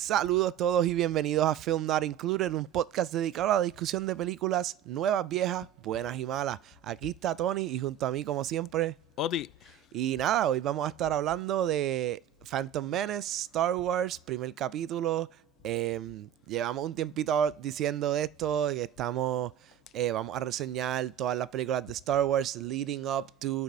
Saludos todos y bienvenidos a Film Not Included, un podcast dedicado a la discusión de películas nuevas, viejas, buenas y malas. Aquí está Tony y junto a mí, como siempre, Oti. Y nada, hoy vamos a estar hablando de Phantom Menace, Star Wars, primer capítulo. Em, llevamos un tiempito diciendo esto, que estamos, eh, vamos a reseñar todas las películas de Star Wars leading up to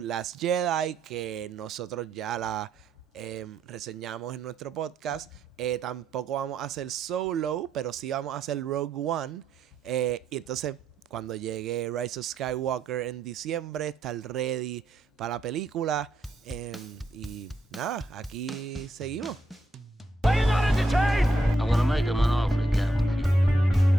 Last Jedi, que nosotros ya las em, reseñamos en nuestro podcast. Eh, tampoco vamos a hacer solo, pero sí vamos a hacer Rogue One. Eh, y entonces, cuando llegue Rise of Skywalker en diciembre, estar ready para la película. Em, y nada, aquí seguimos.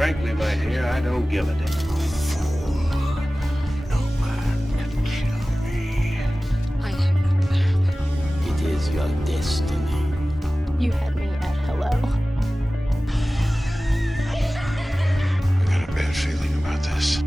Frankly, my dear, I don't give a damn. Is your destiny. You had me at hello. I got a bad feeling about this.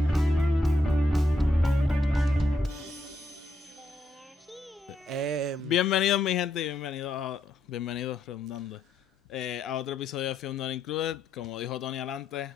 Em, Bienvenidos, mi gente, y bienvenidos, a, bienvenidos redundando, eh, a otro episodio de Film Not Included. Como dijo Tony adelante,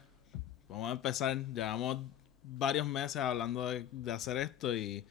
vamos a empezar. Llevamos varios meses hablando de, de hacer esto y,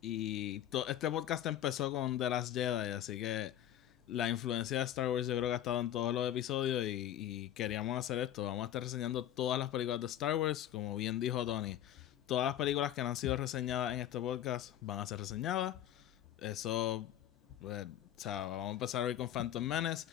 y este podcast empezó con The Last Jedi, así que la influencia de Star Wars yo creo que ha estado en todos los episodios y, y queríamos hacer esto. Vamos a estar reseñando todas las películas de Star Wars, como bien dijo Tony. Todas las películas que no han sido reseñadas en este podcast van a ser reseñadas. Eso, pues, o sea, vamos a empezar hoy con Phantom Menace.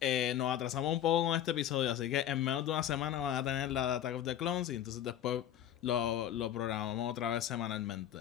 Eh, nos atrasamos un poco con este episodio, así que en menos de una semana van a tener la de Attack of the Clones y entonces después lo, lo programamos otra vez semanalmente.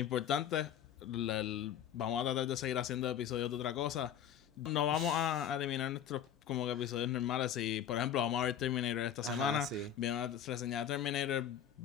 Importante, la- el- vamos a tratar de seguir haciendo episodios de otra cosa. No vamos a eliminar nuestros como que episodios normales. Y, por ejemplo, vamos a ver Terminator esta Ajá, semana. sí. Viene una reseña de Terminator.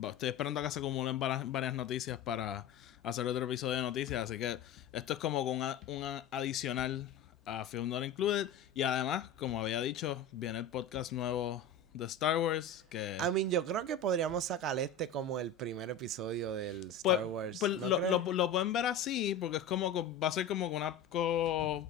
Estoy esperando a que se acumulen varias, varias noticias para hacer otro episodio de noticias. Así que esto es como con una, una adicional a Film Not Included. Y además, como había dicho, viene el podcast nuevo de Star Wars. Que I mean, yo creo que podríamos sacar este como el primer episodio del pues, Star Wars. pues ¿no lo, lo- lo pueden ver así, porque es como co- va a ser como una co,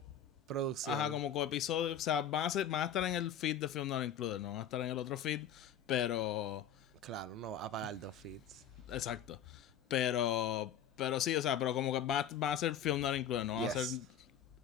Producción. ajá, como coepisodio. O sea, van a, ser, van a estar en el feed de Film Not Included, no van a estar en el otro feed, pero. Claro, no va a pagar dos feeds. Exacto. Pero, pero sí, o sea, pero como que van a, van a ser Film Not Included, no van a ser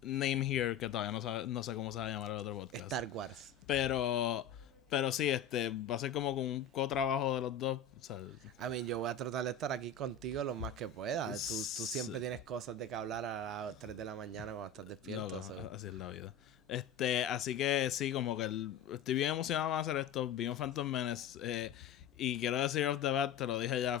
Name Here, que todavía no, sabe- no sé cómo se va a llamar el otro podcast. Star Wars. Pero, pero sí, este, va a ser como con un co-trabajo de los dos. O sea, I mean, yo voy a tratar de estar aquí contigo lo más que pueda. Tú, tú siempre tienes cosas de que hablar a las 3 de la mañana cuando estás despierto. loco, so. así es la vida. Este, así que sí, como que el- estoy bien emocionado de hacer esto. Vi un Phantom Menace. eh, y quiero decir off the bat, te lo dije ya,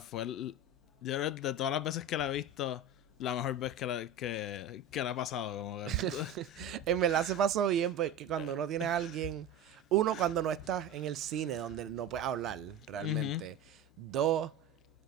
fue el, yo de todas las veces que la he visto, la mejor vez que la, que, que la ha pasado. Como que, En verdad se pasó bien, pues que cuando uno tiene a alguien, uno cuando no estás en el cine donde no puedes hablar realmente. Dos,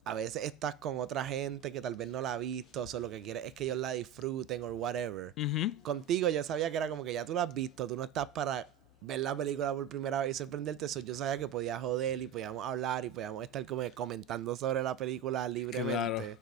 a veces estás con otra gente que tal vez no la ha visto, o lo que quieres es que ellos la disfruten o whatever. Contigo yo sabía que era como que ya tú la has visto, tú no estás para ver la película por primera vez y sorprenderte, eso yo sabía que podía joder y podíamos hablar y podíamos estar como comentando sobre la película libremente. Claro.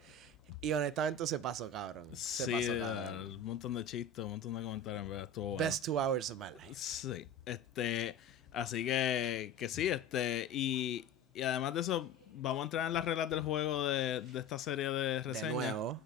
Y honestamente se pasó, cabrón. Se Sí, pasó, cabrón. un montón de chistes, un montón de comentarios, en verdad, estuvo bueno. Best two hours of my life. Sí, este, así que, que sí, este, y, y además de eso, vamos a entrar en las reglas del juego de, de esta serie de De reseñas. nuevo.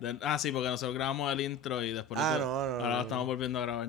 De- ah, sí, porque nosotros grabamos el intro y después Ah, no, no, ahora no, lo estamos volviendo a grabar.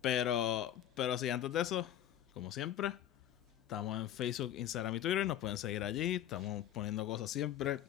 Pero, pero sí, antes de eso, como siempre, estamos en Facebook, Instagram y Twitter, nos pueden seguir allí, estamos poniendo cosas siempre.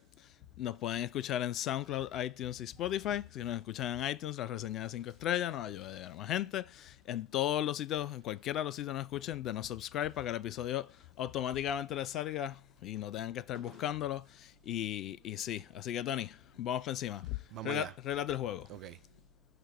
Nos pueden escuchar en SoundCloud, iTunes y Spotify. Si nos escuchan en iTunes, la reseña de 5 estrellas nos ayuda a llegar a más gente. En todos los sitios, en cualquiera de los sitios nos escuchen, denos subscribe para que el episodio automáticamente les salga y no tengan que estar buscándolo. Y, y sí, así que Tony, vamos para encima. Vamos Regla- allá. reglas del juego. Ok.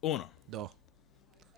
1, Dos,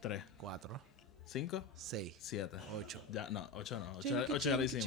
3, cuatro, 5, seis, 7. ocho. Ya, no, 8 no. 8 ya lo hicimos.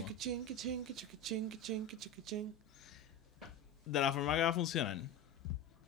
De la forma que va a funcionar, vamos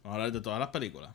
a hablar de todas las películas.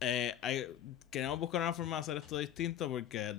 Eh, hay- queremos buscar una forma de hacer esto distinto porque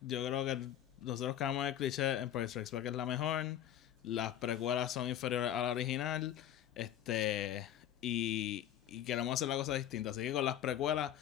yo creo que nosotros en el cliché Empire Strikes Back es la mejor, las precuelas son inferiores a la original, este y, y queremos hacer la cosa distinta. Así que con las precuelas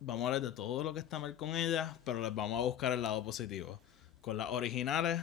vamos a hablar de todo lo que está mal con ellas, pero les vamos a buscar el lado positivo. con las originales.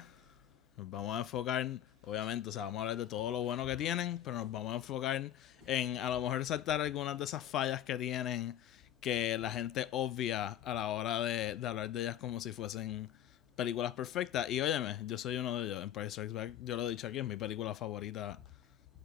Nos vamos a enfocar, obviamente, o sea, vamos a hablar de todo lo bueno que tienen, pero nos vamos a enfocar en a lo mejor saltar algunas de esas fallas que tienen que la gente obvia a la hora de, hablar de ellas como si fuesen películas perfectas. Y óyeme, yo soy uno de ellos. Empire Strikes Back, yo lo he dicho aquí, es mi película favorita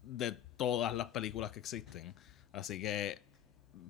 de todas las películas que existen. Así que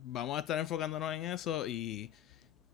vamos a estar enfocándonos en eso y,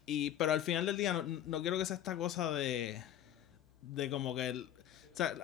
y pero al final del día no, no quiero que sea esta cosa de de como que el- o sea,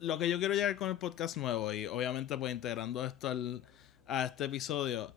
lo que yo quiero llegar con el podcast nuevo y obviamente pues integrando esto al, a este episodio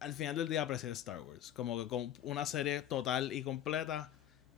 al final del día apreciar Star Wars como que con una serie total y completa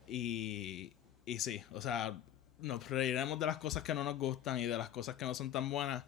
y y sí, o sea, nos reiremos de las cosas que no nos gustan y de las cosas que no son tan buenas,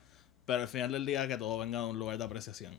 pero al final del día que todo venga de un lugar de apreciación.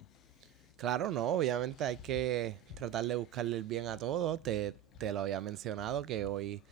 Claro, no, obviamente hay que tratar de buscarle el bien a todo. Te, te lo había mencionado que hoy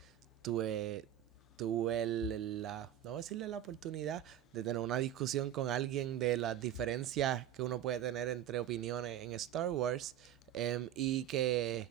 tuve, tuve el- la, no voy a decirle la oportunidad de tener una discusión con alguien de las diferencias que uno puede tener entre opiniones en Star Wars em, y que,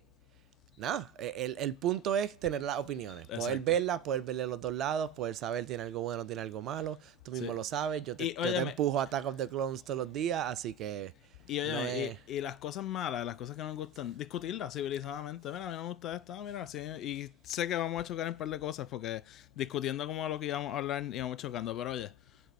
nada, e- el, el punto es tener las opiniones, poder verlas, poder verle los dos lados, poder saber tiene algo bueno, tiene algo malo, tú mismo Sí. lo sabes, yo te, Y, yo te empujo a Attack of the Clones todos los días, así que... Y, oye, No y- es- y, las cosas malas, las cosas que no nos gustan, discutirlas civilizadamente. Mira, a mí me gusta esto, ah, mira, así. Y sé que vamos a chocar en un par de cosas porque discutiendo como lo que íbamos a hablar íbamos chocando. Pero oye,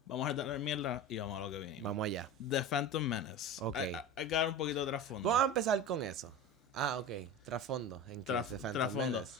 vamos a tener mierda y vamos a lo que vinimos. Vamos allá. The Phantom Menace. Ok. Hay, hay que dar un poquito de trasfondo. Vamos a empezar con eso. Ah, ok. Trasfondo. ¿En qué? Traf- The Phantom trasfondo. Menace.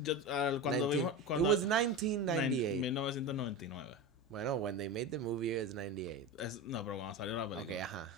Yo, ah, cuando 19 vimos. Cuando, It was Nine- 1998. 1999. Bueno, when they made the movie it was 98. Es- no, pero cuando salió la Ok, película. ajá.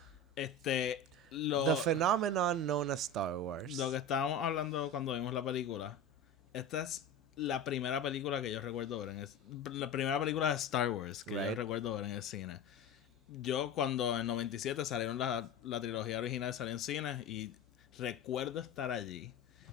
Este. Lo, The phenomenon known as Star Wars. Lo que estábamos hablando cuando vimos la película, esta es la primera película que yo recuerdo ver en el, la primera película de Star Wars que yo recuerdo ver en el cine. Yo cuando en 97 salieron la, la trilogía original salió en cine y recuerdo estar allí.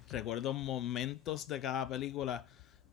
Recuerdo momentos de cada película,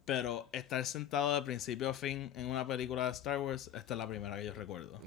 pero estar sentado de principio a fin en una película de Star Wars, esta es la primera que yo recuerdo.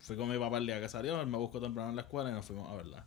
Fui con mi papá el día que salió, él me buscó temprano en la escuela y nos fuimos a verla.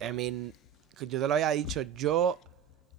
I mean, yo te lo había dicho, yo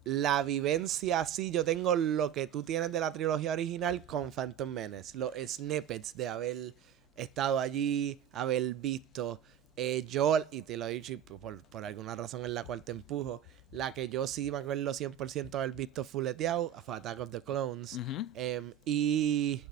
la vivencia así, yo tengo lo que tú tienes de la trilogía original con Phantom Menace, los snippets de haber estado allí, haber visto. Eh, yo, y te lo he dicho y por, por alguna razón en la cual te empujo, la que yo sí me acuerdo 100% haber visto fuleteado fue Attack of the Clones. Em, y.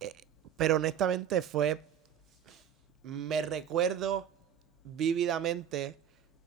eh, pero honestamente fue. Me recuerdo vívidamente,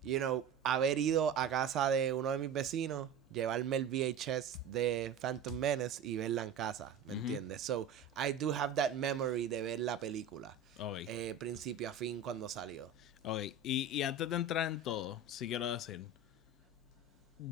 you know, haber ido a casa de uno de mis vecinos, llevarme el VHS de Phantom Menace y verla en casa, ¿me entiendes? So, I do have that memory de ver la película, Ok. eh, principio a fin cuando salió. Ok, y, y antes de entrar en todo, sí quiero decir,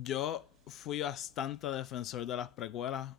yo fui bastante defensor de las precuelas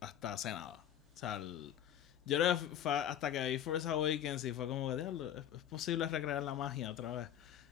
hasta hace nada. O sea, yo creo que fue hasta que vi Force Awakens y fue como que, es posible recrear la magia otra vez.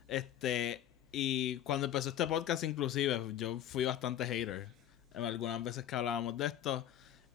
Este, y cuando empezó este podcast inclusive, yo fui bastante hater. En algunas veces que hablábamos de esto.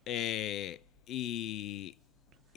eh, y,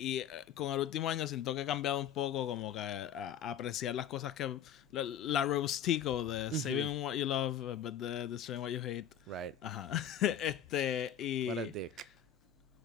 y eh, con el último año siento que he cambiado un poco como que a, a apreciar las cosas que... La, la robustico de saving what you love but the, destroying what you hate. Right. Ajá. este, y... What a dick.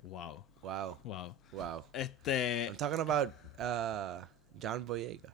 Wow, Wow. wow. Wow. Este... I'm talking about uh, John Boyega.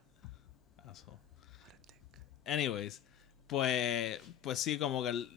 Asshole. Anyways, pues, pues sí, como que el-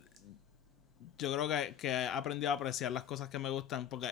yo creo que, que he aprendido a apreciar las cosas que me gustan porque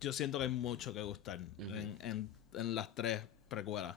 yo siento que hay mucho que gustar en, en, en las tres precuelas.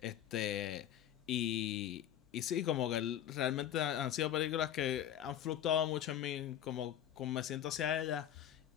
Este, y, y sí, como que realmente han sido películas que han fluctuado mucho en mí, como, como me siento hacia ellas.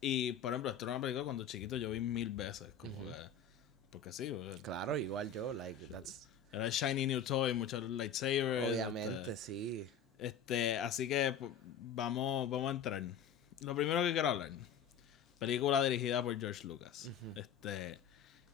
Y por ejemplo, esto era una película cuando chiquito yo vi mil veces, como que, porque sí, porque Claro, igual yo, like, that's... era shiny new toy, muchos lightsabers. Obviamente, este, sí. este, así que pues, vamos, vamos a entrar. Lo primero que quiero hablar. Película dirigida por George Lucas. Este,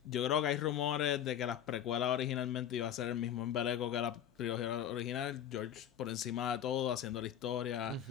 yo creo que hay rumores de que las precuelas originalmente iba a ser el mismo embeleco que la trilogía original. George por encima de todo, haciendo la historia.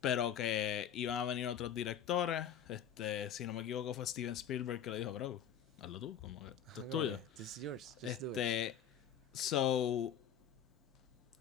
Pero que iban a venir otros directores. Este, si no me equivoco, fue Steven Spielberg que le dijo, bro, hazlo tú, como que esto es tuyo. This is yours. Just. Este, so,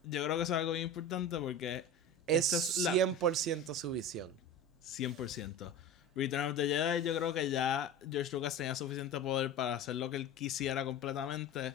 yo creo que eso es algo bien importante porque Es esta es la- 100% su visión. 100%. Return of the Jedi yo creo que ya George Lucas tenía suficiente poder para hacer lo que él quisiera completamente,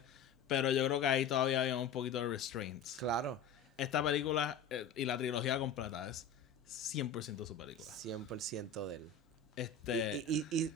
pero yo creo que ahí todavía había un poquito de restraints. Claro, Esta película eh, y la trilogía completa es 100% su película. 100% de él. Este, Y, y- y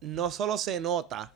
no solo se nota,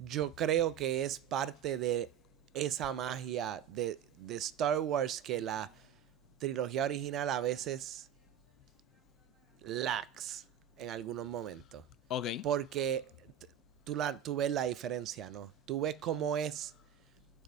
yo creo que es parte de esa magia de, de Star Wars que la trilogía original a veces lacks en algunos momentos. ok. Porque tú, la, tú ves la diferencia, ¿no? Tú ves cómo es.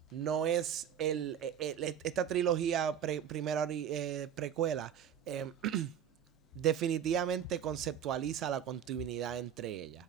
No es el. el- el- esta trilogía pre- primera eh, precuela. eh, definitivamente conceptualiza la continuidad entre ellas.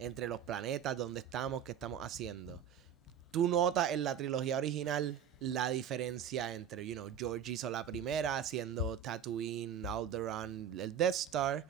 Entre los planetas, donde estamos, qué estamos haciendo. Tú notas en la trilogía original la diferencia entre, you know, George hizo la primera haciendo Tatooine, Alderaan, el Death Star.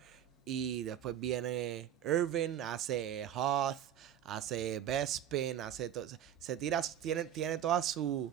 Y después viene Irvin, hace Hoth, hace Bespin, hace todo. Se tira, tiene, tiene toda su.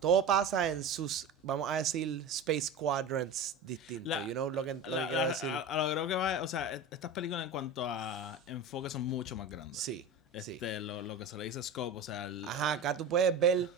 Todo pasa en sus, vamos a decir, space quadrants distintos. La- you know lo que, lo que La- quiero la- decir? a, a lo que creo que va, o sea, e- estas películas en cuanto a enfoque son mucho más grandes. sí, sí. Este, lo, lo que se le dice scope, o sea, el- Ajá, acá tú puedes ver,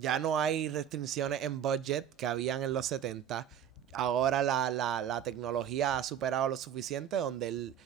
ya no hay restricciones en budget que habían en los 70. Ahora la, la, la tecnología ha superado lo suficiente donde él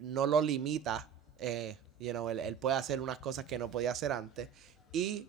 no lo limita. Eh, you know, él, él puede hacer unas cosas que no podía hacer antes. Y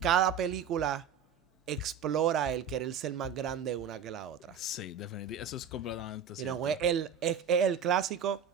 cada película explora el querer ser más grande una que la otra. sí, definitivamente, eso es completamente You know, es, el, es, es el clásico,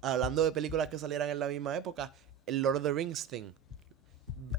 hablando de películas que salieran en la misma época, el Lord of the Rings thing.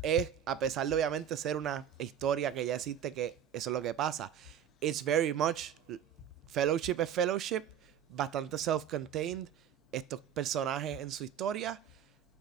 Es, a pesar de obviamente ser una historia que ya existe, que eso es lo que pasa. It's very much, Fellowship es Fellowship, bastante self-contained, estos personajes en su historia.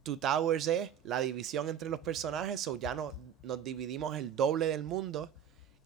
Two Towers es la división entre los personajes, so ya no, nos dividimos el doble del mundo.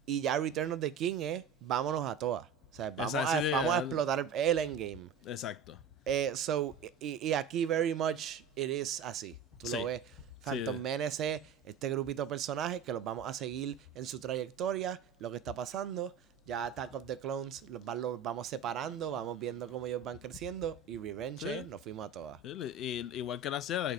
Y ya Return of the King es vámonos a todas. O sea, vamos, a, sí, sí, vamos a el- explotar el endgame. Exacto. Eh, so, y, y aquí very much it is así. Tú Sí. lo ves. Phantom Sí. Menace es este grupito de personajes que los vamos a seguir en su trayectoria, lo que está pasando. Ya Attack of the Clones los, los vamos separando, vamos viendo cómo ellos van creciendo. Y Revenge, Sí. nos fuimos a todas. Sí, Y, igual que la Jedi,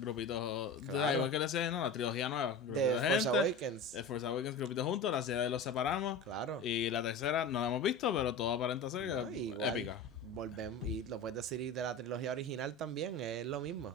grupitos. Claro. Igual que la Jedi, no, la trilogía nueva. De Force gente, Awakens. El Force Awakens, grupitos juntos, la Jedi los separamos. Claro. Y la tercera no la hemos visto, pero todo aparenta ser épica. Volvemos, y lo puedes decir de la trilogía original también, es lo mismo.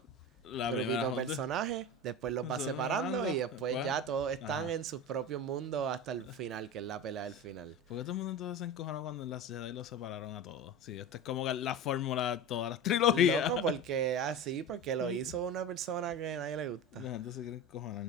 La grupito primera de junta- personajes, después los va Se separando y después después- ya todos están Ajá. en sus propios mundos hasta el final, que es la pelea del final. ¿Por qué todo el mundo entonces se encojonó cuando en la Jedi los separaron a todos? Sí, esta es como la fórmula de todas las trilogías. Loco, porque así, porque lo hizo una persona que a nadie le gusta. La gente se quiere encojonar.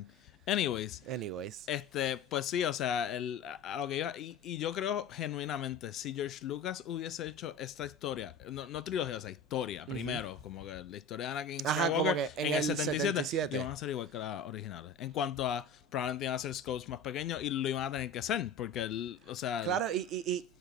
Anyways, Anyways. este, pues sí, o sea, el, a lo que iba, y, y yo creo genuinamente, si George Lucas hubiese hecho esta historia, no, no trilogía, o sea, historia, primero, como que la historia de Anakin Ajá, como que en en, el el 77, 77. iban a ser igual que las originales. En cuanto a, probablemente iban a ser scopes más pequeños y lo iban a tener que hacer, porque, el, o sea... Claro, y, y, y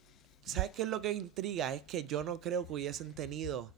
¿sabes qué es lo que intriga? Es que yo no creo que hubiesen tenido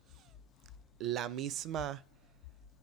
la misma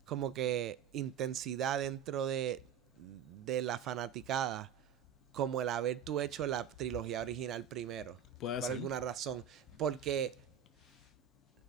como que intensidad dentro de, de la fanaticada como el haber tú hecho la trilogía original primero. Puede por ser. alguna razón. Porque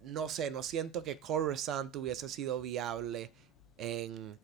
no sé, no siento que Coruscant hubiese sido viable en,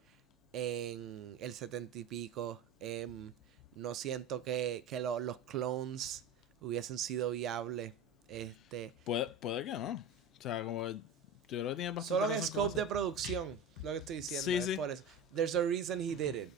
en el setenta y pico. Em, no siento que, que lo- los clones hubiesen sido viables. Este, Puede, puede que no. O sea, como... Yo creo que tiene bastante solo con scope eso. de producción, lo que estoy diciendo. Sí, es sí. por eso. There's a reason he did it.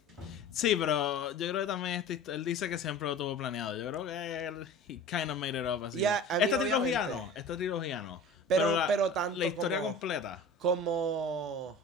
Sí, pero yo creo que también este, él dice que siempre lo tuvo planeado. Yo creo que él he kind of made it up así. Yeah, esta trilogía no, esta trilogía no. Pero- la, pero tanto la historia como- completa. como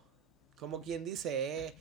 como quien dice es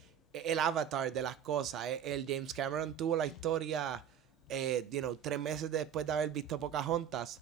el avatar de las cosas el James Cameron tuvo la historia eh, you know, tres meses después de haber visto Pocahontas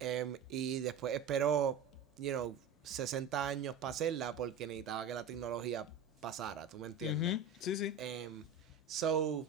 em, y después esperó you know 60 años para hacerla porque necesitaba que la tecnología pasara tú me entiendes Ujú, Sí, sí. Em, so,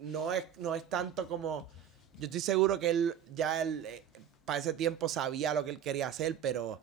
no es, no es tanto como. Yo estoy seguro que él ya él, eh, para ese tiempo sabía lo que él quería hacer, pero.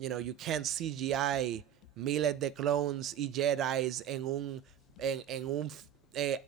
You know, you can't CGI miles de clones y Jedi's en un. En, en un. eh,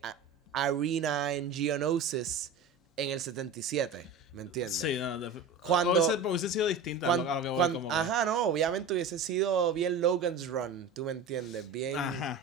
arena en Geonosis en el 77. ¿Me entiendes? Sí, no, Cuando- hubiese, hubiese sido distinta a Cuan- lo- a lo que voy cuan- como ajá, no, obviamente hubiese sido bien Logan's Run, tú me entiendes, bien Ajá.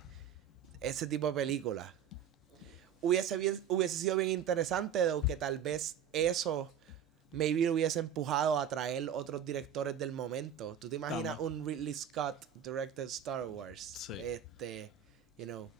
ese tipo de película. Hubiese, bien- hubiese sido bien interesante de que tal vez eso maybe lo hubiese empujado a traer otros directores del momento. ¿Tú te imaginas un Ridley Scott directed Star Wars? Sí. Este, you know.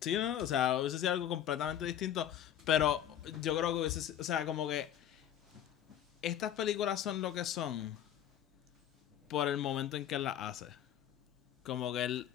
Sí, no, o sea, hubiese sido algo completamente distinto, pero yo creo que hubiese, o sea, como que estas películas son lo que son por el momento en que él las hace. Como que él,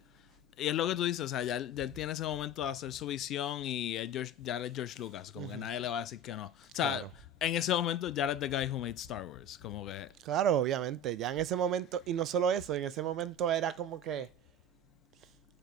y es lo que tú dices, o sea, ya, él- ya él tiene ese momento de hacer su visión y es George, ya es George Lucas, como que nadie le va a decir que no. O sea, Claro. en ese momento ya él es the guy who made Star Wars, como que... Claro, obviamente. Ya en ese momento, y no solo eso, en ese momento era como que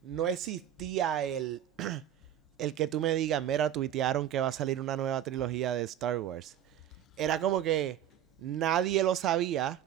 no existía el, el que tú me digas, mira, tuitearon que va a salir una nueva trilogía de Star Wars. Era como que nadie lo sabía.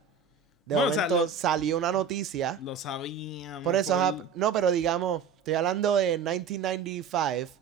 De Bueno, o sea, momento lo- salió una noticia. Lo sabían. Por eso, por- no, pero digamos, estoy hablando de 1995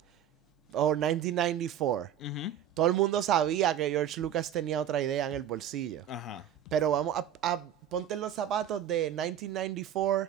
o 1994. Ujú, Todo el mundo sabía que George Lucas tenía otra idea en el bolsillo. Ajá. Pero vamos a, a- ponte en los zapatos de 1994.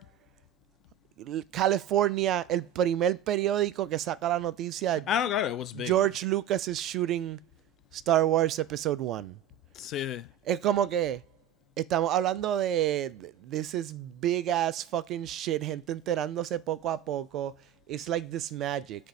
L- California, el primer periódico que saca la noticia. Ah, no, claro, big. George Lucas is shooting Star Wars Episode 1. Sí, sí. Es como que estamos hablando de de- this is big ass fucking shit, gente enterándose poco a poco. It's like this magic.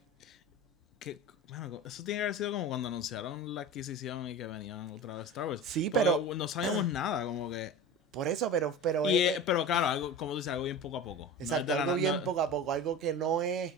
que, bueno, eso tiene que haber sido como cuando anunciaron la adquisición y que venían otra vez Star Wars. Sí, pero- no sabíamos nada, como que. Por eso, pero pero Y, es- eh, pero claro, algo, como tú dices, algo bien poco a poco. Exacto, algo bien no- poco a poco, algo que no es,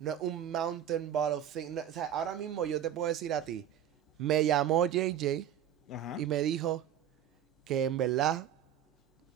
no es un mountain ball of thing. no, o sea, ahora mismo yo te puedo decir a ti, me llamó JJ Ajá. y me dijo que en verdad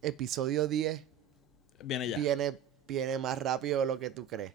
episodio 10 Viene ya. viene, viene más rápido de lo que tú crees.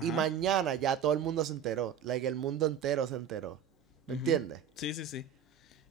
Y mañana ya todo el mundo se enteró, like el mundo entero se enteró. ¿Me entiendes? Sí, sí, sí.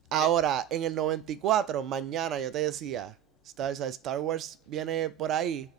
Ahora, en el 94, mañana yo te decía, Star, Star Wars viene por ahí.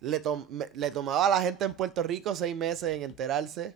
Le, me- le tomaba a la gente en Puerto Rico seis meses en enterarse.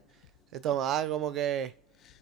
Le tomaba como que...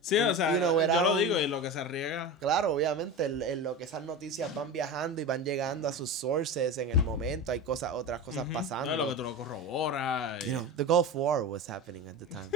Sí, o sea, You know, yo lo digo y lo que se riega. Claro, obviamente, en, en lo que esas noticias van viajando y van llegando a sus sources en el momento, hay cosas, otras cosas pasando. No, lo que tú lo corroboras. y- You know, the Gulf War was happening at the time.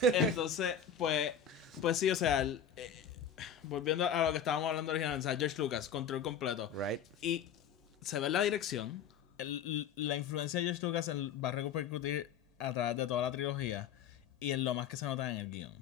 Entonces, pues, pues sí, o sea, el- eh, volviendo a lo que estábamos hablando originalmente, o sea, George Lucas, control completo. right? Y se ve la dirección. el- la influencia de George Lucas va a repercutir a través de toda la trilogía. Y en lo más que se nota en el guion.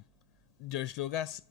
George Lucas,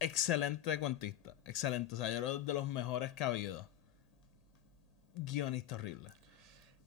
excelente cuentista. Excelente. O sea, yo creo de los mejores que ha habido. Guionista horrible.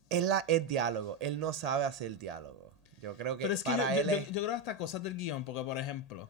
Es, la, es diálogo. Él no sabe hacer diálogo. Yo creo que Pero es que para yo, él yo- es... yo creo hasta cosas del guion, porque por ejemplo,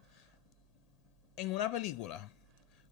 en una película,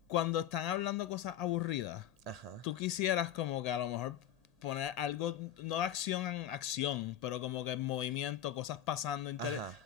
cuando están hablando cosas aburridas, Ajá. tú quisieras como que a lo mejor poner algo, no de acción en acción, pero como que movimiento, cosas pasando,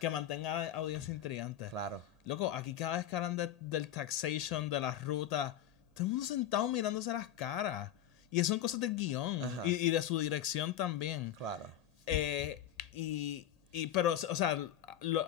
que mantenga a la audiencia intrigante. Claro. Loco, aquí cada vez que hablan de- del taxation, de las rutas, todo el mundo sentado mirándose las caras. Y eso son cosas del guion y, y de su dirección también. Claro. Eh, y, y, pero, o sea, lo-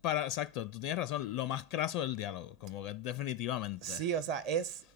para, exacto, tú tienes razón, lo más craso del diálogo, como que definitivamente. Sí, o sea, es.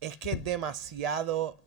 Es que es demasiado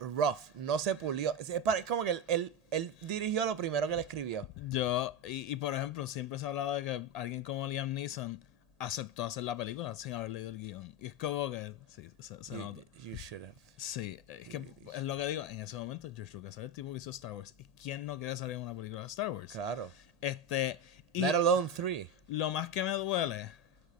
rough. No se pulió. Es, es pare- es como que él, él dirigió lo primero que le escribió. Yo, y, y por ejemplo, siempre se ha hablado de que alguien como Liam Neeson aceptó hacer la película sin haber leído el guion. Y es como que, sí, se, se You- nota. you should have. Sí, es que es lo que digo, en ese momento George Lucas era el tipo que hizo Star Wars. ¿Y quién no quiere salir en una película de Star Wars? Claro. Este, y Let alone three. lo más que me duele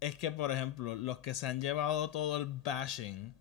es que, por ejemplo, los que se han llevado todo el bashing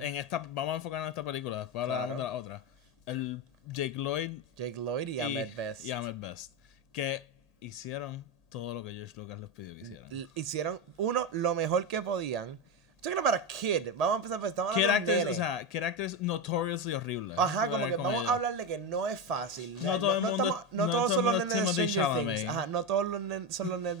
en esta, vamos a enfocarnos en esta película, después hablaremos Claro. de la otra. El Jake Lloyd Jake Lloyd y Ahmed Best. y Ahmed Best, que hicieron todo lo que George Lucas les pidió que hicieran. Hicieron, uno, lo mejor que podían. Talking about a kid. Vamos a empezar, pues estamos Kid actors, o sea, kid actors notoriously horribles. Ajá, como que vamos a hablar de que no es fácil. No todo el mundo- estamos- no no todos todo son los nenes de Stranger Things. Ajá, no todos los son los nenes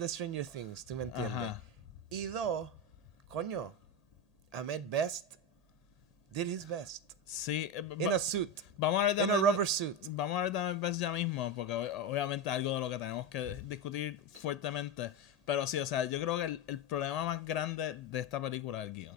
de Stranger Things, ¿tú me entiendes? Ajá. Y dos, coño, Ahmed Best did his best. Sí, eh, In a suit. vamos a hablar de In a rubber suit. Vamos a de Ahmed Best ya mismo, porque ob- obviamente es algo de lo que tenemos que discutir fuertemente. Pero sí, o sea, yo creo que el, el problema más grande de esta película es el guion.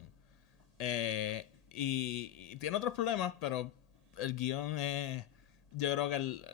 Eh, y, y tiene otros problemas, pero el guion es, yo creo que el-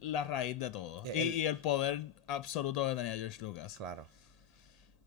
la raíz de todo. El- y, y el poder absoluto que tenía George Lucas. Claro.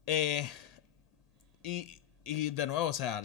Eh, y, y de nuevo, o sea,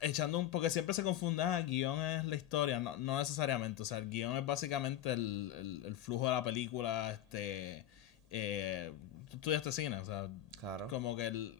echando un. Porque siempre se confunde, ah, el guion es la historia. No, no necesariamente. O sea, el guion es básicamente el, el, el flujo de la película. Este. Eh, tú estudiaste cine, o sea, Claro. como que el-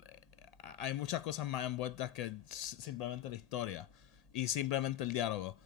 hay muchas cosas más envueltas que simplemente la historia y simplemente el diálogo.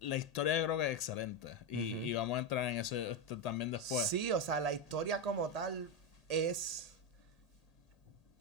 La historia yo creo que es excelente y, y vamos a entrar en eso este, también después. Sí, o sea, la historia como tal es.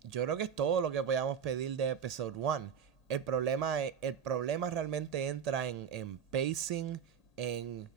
Yo creo que es todo lo que podíamos pedir de Episode 1. El problema, es- el problema realmente entra en, en pacing, en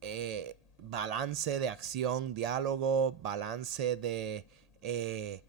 eh, balance de acción, diálogo, balance de eh,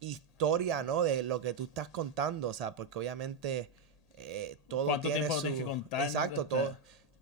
historia, ¿no? De lo que tú estás contando, o sea, porque obviamente eh, todo ¿Cuánto tiene tiempo su... tienes que contar? Exacto, todo.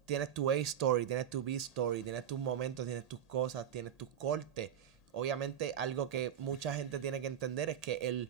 Tienes tu A-story, tienes tu B-story, tienes tus momentos, tienes tus cosas, tienes tus cortes. Obviamente algo que mucha gente tiene que entender es que el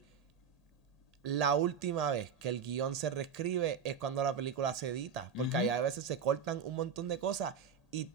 la última vez que el guion se reescribe es cuando la película se edita. Porque Ujú. ahí a veces se cortan un montón de cosas y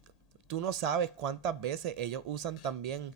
tú no sabes cuántas veces ellos usan también.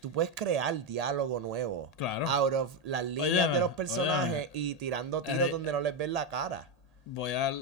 Tú puedes crear diálogo nuevo. Claro. Out of las líneas Óyeme, de los personajes óyeme. y tirando tiros Eh, donde no les ves la cara. Voy a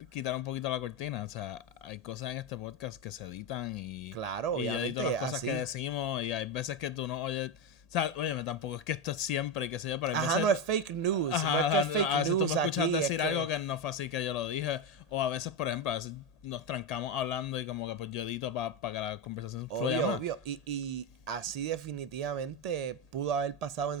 quitar un poquito la cortina. O sea, hay cosas en este podcast que se editan y. Claro, y yo edito las cosas así. que decimos y hay veces que tú no oyes. Sea, óyeme, tampoco es que esto es siempre, qué sé yo, pero Ajá, veces. no es fake news. Ajá, no es que es fake a veces tú me escuchas aquí, decir algo que no fue así que yo lo dije. O a veces, por ejemplo, a veces nos trancamos hablando y como que pues yo edito para que la conversación fluya Obvio, más. obvio. Y, y así definitivamente pudo haber pasado en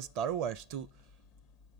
Star Wars. Tú,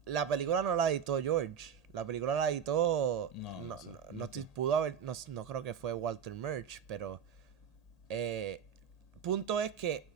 la película no la editó George. La película la editó. No, No, no no, sé, no no estoy- pudo haber. No, no creo que fue Walter Murch, pero. Eh, punto es que.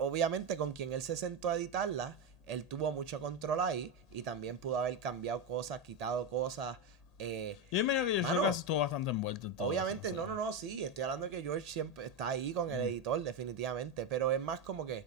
Obviamente, con quien él se sentó a editarla, él tuvo mucho control ahí. Y también pudo haber cambiado cosas, quitado cosas. eh, Yo imagino que George Lucas estuvo bastante envuelto en todo Obviamente, eso, no, no, no, sí, estoy hablando de que George siempre está ahí con el editor, definitivamente, pero es más como que,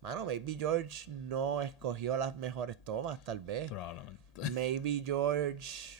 mano, maybe George no escogió las mejores tomas, tal vez. Probablemente. Maybe George...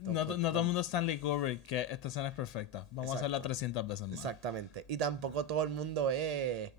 No, no todo el mundo es Stanley Kubrick, que esta escena es perfecta. Vamos a hacerla Exacto. 300 veces más. Exactamente. Y tampoco todo el mundo es...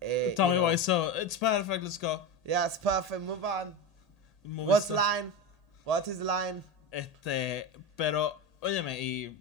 Eh, Tell me know, why so. It's perfect, let's go. Yeah, it's perfect, move on. What's stuff. line? What is line? Este, pero, óyeme, y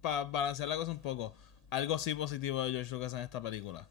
para balancear la cosa un poco, algo sí positivo de George Lucas en esta película.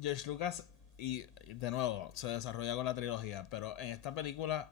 George Lucas, y de nuevo, se desarrolla con la trilogía, pero en esta película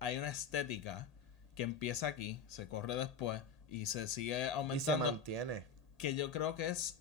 hay una estética que empieza aquí, se corre después y se sigue Y se aumentando. mantiene. que yo creo que es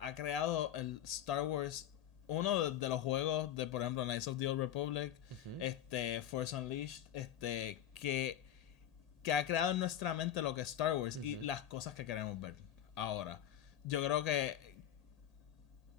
ha creado el Star Wars uno de, de los juegos de por ejemplo Knights of the Old Republic este Force Unleashed este que que ha creado en nuestra mente lo que es Star Wars y las cosas que queremos ver ahora yo creo que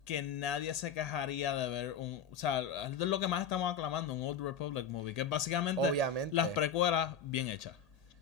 que nadie se quejaría de ver un o sea es lo que más estamos aclamando un Old Republic movie que es básicamente Obviamente. las precuelas bien hechas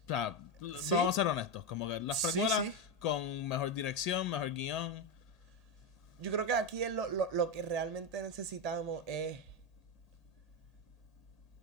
o sea Sí. vamos a ser honestos como que las Sí, precuelas sí. con mejor dirección, mejor guion. Yo creo que aquí es lo, lo, lo que realmente necesitamos es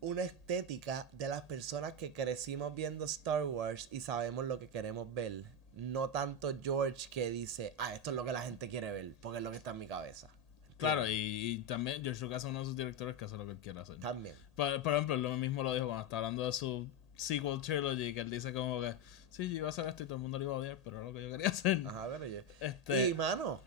una estética de las personas que crecimos viendo Star Wars y sabemos lo que queremos ver. No tanto George que dice, ah, esto es lo que la gente quiere ver, porque es lo que está en mi cabeza. Claro, y, y también George Lucas es uno de sus directores que hace lo que quiere hacer. También. Por, por ejemplo, lo mismo lo dijo cuando estaba hablando de su sequel trilogy, que él dice como que, sí, yo iba a hacer esto y todo el mundo lo iba a odiar, pero era lo que yo quería hacer. Ajá, pero yo. Este, Y mano,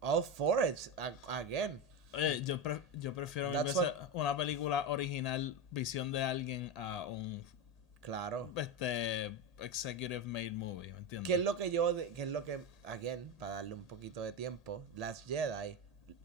all for it, again. oye, yo, pre- yo prefiero mil una película original, visión de alguien, a un Claro. este executive made movie, ¿me entiendes? ¿Qué es lo que yo, qué es lo que, again, para darle un poquito de tiempo, Last Jedi,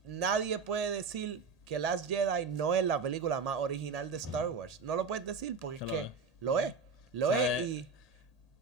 nadie puede decir que Last Jedi no es la película más original de Star Wars. No lo puedes decir porque Que es lo que es. lo es. Lo O sea, es y,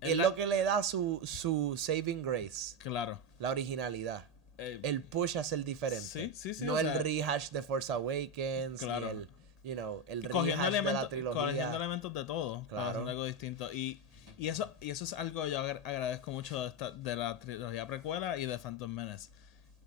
es lo que le da su, su saving grace, Claro. la originalidad. Eh, El push a ser diferente. Sí, sí, sí, No el sea- rehash de Force Awakens, Claro. ni el, you know, el cogiendo rehash de la trilogía. cogiendo elementos de todo para Claro. hacer algo distinto y, y eso y eso es algo que yo agra- agradezco mucho de, esta, de la trilogía precuela y de Phantom Menace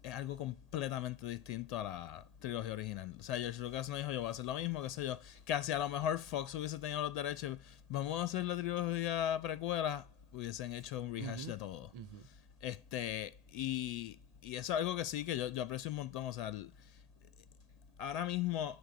es algo completamente distinto a la trilogía original. O sea, George Lucas no dijo yo voy a hacer lo mismo, qué sé yo. Que si a lo mejor Fox hubiese tenido los derechos, vamos a hacer la trilogía precuela, hubiesen hecho un rehash de todo. Este, y, y eso es algo que sí, que yo, yo aprecio un montón. O sea, el- ahora mismo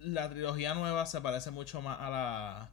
la trilogía nueva se parece mucho más a la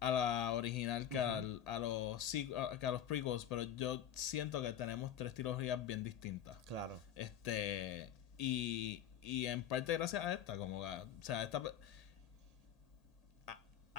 a la original que, al- a los a- que a los prequels, pero yo siento que tenemos tres trilogías bien distintas. Claro. Este y, y en parte gracias a esta, como que, o sea, esta a,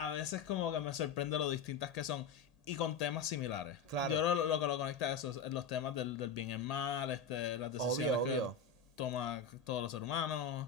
a veces como que me sorprende lo distintas que son y con temas similares. Claro. Yo lo, lo que lo conecta a eso es los temas del, del bien y el mal, este, las decisiones Obvio, que toma todos los seres humanos.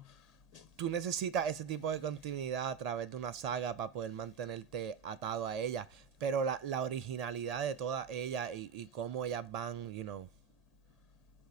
Tú necesitas ese tipo de continuidad a través de una saga para poder mantenerte atado a ella. Pero la, la originalidad de todas ellas y, y cómo ellas van, you know,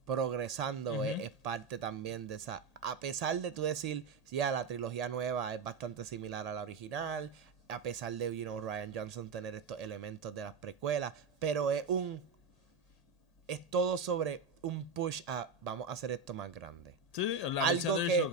progresando es parte también de esa. A pesar de tú decir, ya la trilogía nueva es bastante similar a la original, a pesar de, you know, Ryan Johnson tener estos elementos de las precuelas, pero es un. Es todo sobre un push a vamos a hacer esto más grande Sí, la Algo que-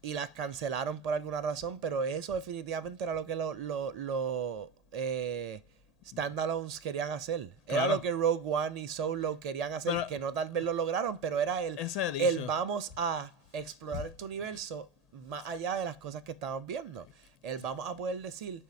y las cancelaron por alguna razón, pero eso definitivamente era lo que los lo, lo, eh, standalones querían hacer. Era lo que Rogue One y Solo querían hacer, Pero- que no tal vez lo lograron, pero era el, el vamos a explorar este universo más allá de las cosas que estamos viendo. El vamos a poder decir,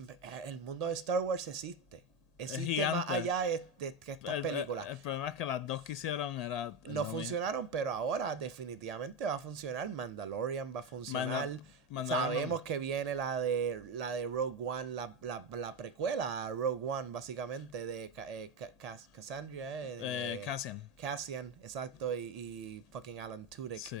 el mundo de Star Wars existe. Existe más gigante. allá de que estas El, el- películas el problema es que las dos que hicieron era no mismo. funcionaron, pero ahora definitivamente va a funcionar. Mandalorian va a funcionar. Sabemos que viene la de la de Rogue One, la, la, la precuela a Rogue One, básicamente, de eh, Ca- Cas- Cassandra. eh, Eh, Cassian. Cassian, exacto, y, y fucking Alan Tudyk, Sí.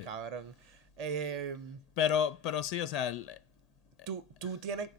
cabrón. Eh, Pero, pero sí, o sea, tú, tú tienes.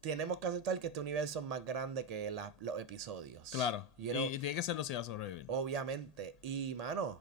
Tenemos que aceptar que este universo es más grande que la- los episodios. claro. You know, y, y tiene que serlo si va a sobrevivir. Obviamente. Y, mano,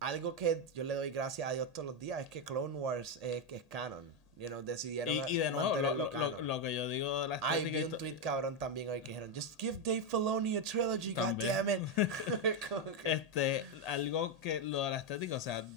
algo que yo le doy gracias a Dios todos los días es que Clone Wars es, que es canon. You know, decidieron y, y de nuevo, lo, lo, lo- lo que yo digo de la Ay, estética. vi un tweet cabrón también hoy que dijeron, just give Dave Filoni a trilogy, goddammit. Este, algo que lo de la estética, o sea,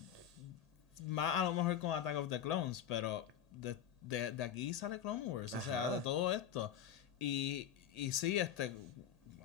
más a lo mejor con Attack of the Clones, pero de, de, de aquí sale Clone Wars, o sea, de todo esto. Y, y sí, este,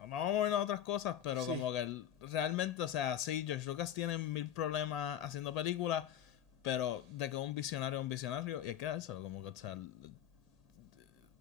vamos a movernos a otras cosas, pero Sí. como que realmente, o sea, sí, George Lucas tiene mil problemas haciendo películas, pero de que un visionario es un visionario, y hay que dárselo, como que, o sea,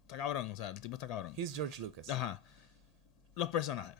está cabrón, o sea, el tipo está cabrón. He's George Lucas. Ajá. Los personajes.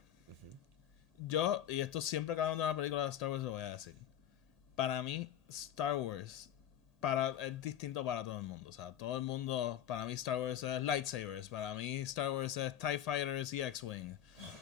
Yo, y esto siempre que hablamos de una película de Star Wars lo voy a decir. Para mí, Star Wars para, es distinto para todo el mundo. O sea, todo el mundo, para mí Star Wars es lightsabers. Para mí Star Wars es TIE Fighters y X-Wing.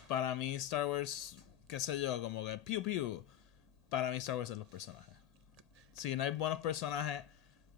Para mí Star Wars, qué sé yo, como que pew pew. Para mí Star Wars es los personajes. Si no hay buenos personajes,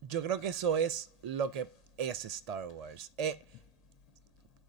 Yo creo que eso es lo que es Star Wars. Eh,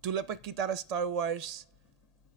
tú le puedes quitar a Star Wars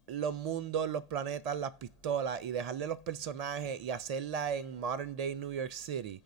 los mundos, los planetas, las pistolas y dejarle los personajes y hacerla en modern day New York City.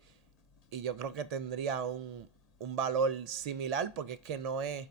Y yo creo que tendría un, un valor similar porque es que no es...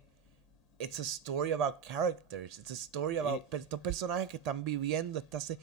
It's a story about characters. It's a story about per- estos personajes que están viviendo, estas eh,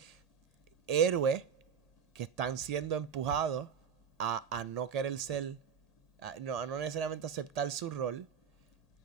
héroes que están siendo empujados a, a no querer ser, a no, a no necesariamente aceptar su rol.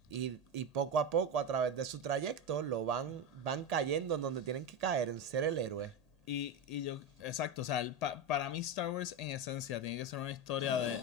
Y, y poco a poco, a través de su trayecto, lo van, van cayendo en donde tienen que caer, en ser el héroe. Y, y yo, exacto, o sea, el- pa- para mí Star Wars en esencia tiene que ser una historia de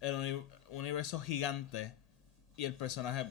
el uni- universo gigante y el personaje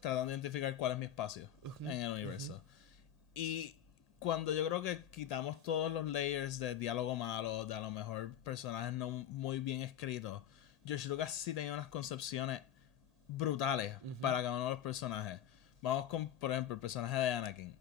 tratando de identificar cuál es mi espacio en el universo. Y cuando yo creo que quitamos todos los layers de diálogo malo, de a lo mejor personajes no muy bien escritos, George Lucas sí tenía unas concepciones brutales para cada uno de los personajes. Vamos con, por ejemplo, el personaje de Anakin.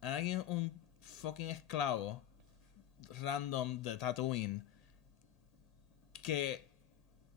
Anakin es un fucking esclavo random de Tatooine que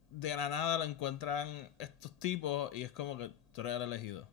de la nada lo encuentran estos tipos y es como que tú eres el elegido.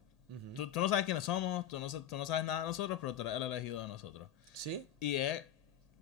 tú, tú no sabes quiénes somos, tú no, tú no sabes nada de nosotros, pero tú eres el elegido de nosotros. ¿Sí? Y es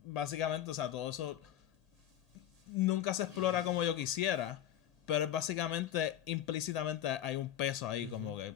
básicamente, o sea, todo eso nunca se explora como yo quisiera, pero es básicamente implícitamente hay un peso ahí, como que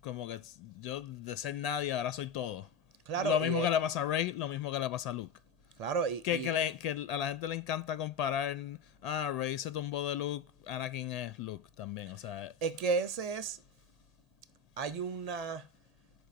como que yo de ser nadie ahora soy todo. Claro. lo mismo que le pasa a Rey, lo mismo que le pasa a Luke. Claro, y, Que, y- que, le- que a la gente le encanta comparar. Ah, Rey se tumbó de Luke. Anakin es Luke también. O sea, es que ese es. Hay un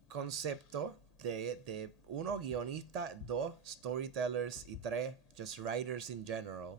concepto de, de uno, guionista, dos, storytellers y tres, just writers in general,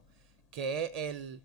que es el,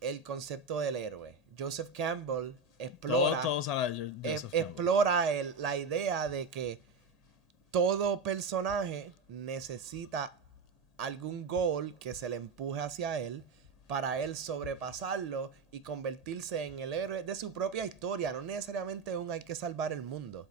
el concepto del héroe. Joseph Campbell explora. todo sale de Jo- e- Campbell. explora el- la idea de que todo personaje necesita algún goal que se le empuje hacia él para él sobrepasarlo y convertirse en el héroe de su propia historia. No necesariamente un hay que salvar el mundo.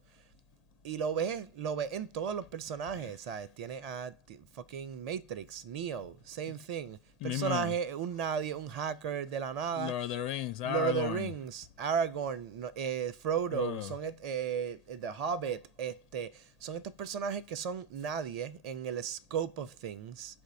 Y lo ves, lo ves en todos los personajes, ¿sabes? Tiene a fucking Matrix, Neo, same thing. Personaje, un nadie, un hacker de la nada. Lord of the Rings, Lord of the Aragorn. Rings, Aragorn, no- eh, Frodo, son eh, eh, The Hobbit, este, son estos personajes que son nadie en el scope of things,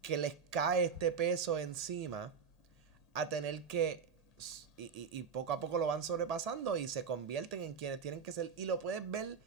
que les cae este peso encima a tener que y, y- y poco a poco lo van sobrepasando y se convierten en quienes tienen que ser y lo puedes ver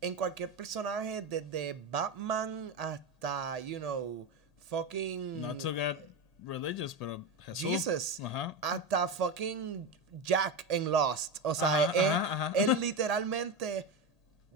en cualquier personaje desde Batman hasta you know fucking Not to get religious, pero Jesús. Jesus. Ajá. hasta fucking Jack en Lost. O sea, Ajá, él literalmente.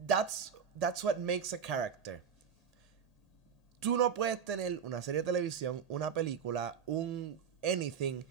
That's, that's what makes a character. Tú no puedes tener una serie de televisión, una película, un anything,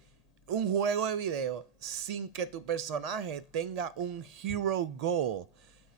un juego de video sin que tu personaje tenga un hero goal.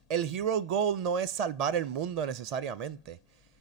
El hero goal no es salvar el mundo necesariamente.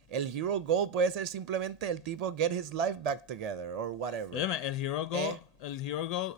El hero goal puede ser simplemente el tipo get his life back together or whatever. El Hero Goal. Eh. El Hero Goal.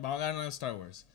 Vamos a ganar en Star Wars.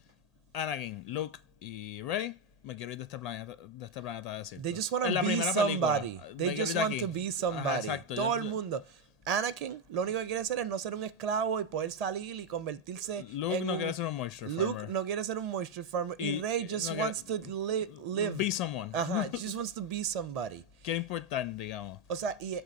Anakin, Luke y Rey. Me quiero ir de este planeta, de este planeta a decir. They just want to la be película. somebody. Me They just want aquí. to be Ajá, somebody. exacto. Todo Yo- el mundo. Anakin lo único que quiere hacer es no ser un esclavo y poder salir y convertirse Luke en no un- quiere ser un moisture Luke farmer. no quiere ser un moisture farmer y, Y- Rey just no quiere- wants to li- live. Be someone. Ajá, just wants to be somebody. Quiere importar, digamos. O sea, y,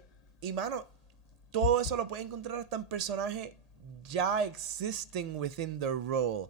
y mano, todo eso lo puedes encontrar hasta en personajes ya existing within the role.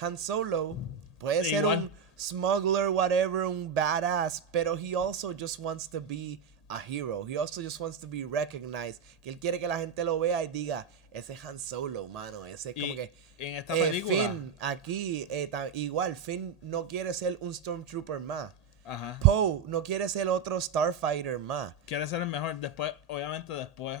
Han Solo puede ser Igual. un smuggler, whatever, un badass, pero he also just wants to be a hero. He also just wants to be recognized. Que él quiere que la gente lo vea y diga, ese es Han Solo, mano. Ese es como Y que... en esta eh, película. Finn, aquí, eh, ta- igual, Finn no quiere ser un Stormtrooper más. Ajá. Poe no quiere ser otro Starfighter más. Quiere ser el mejor. Después, obviamente, después.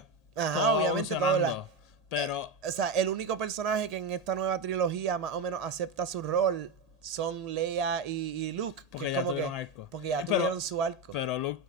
Ajá, todo obviamente todo la- Pero. O sea, el único personaje que en esta nueva trilogía más o menos acepta su rol son Leia y, y Luke. que Porque ya tuvieron que- arco. Porque ya Pero- tuvieron su arco. Pero Luke.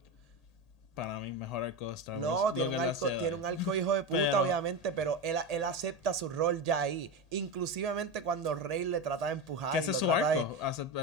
Para mí, mejor arco de Star Wars. no, tiene un, arco, tiene un arco hijo de puta, Pero- obviamente, pero él, él acepta su rol ya ahí. Inclusivamente cuando Rey le trata de empujar. Que ese es su de- arco.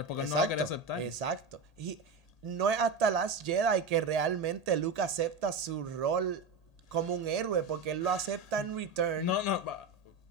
Porque él no lo quería aceptar. Exacto. Y no es hasta Last Jedi que realmente Luke acepta su rol como un héroe, porque él lo acepta en Return. No, no,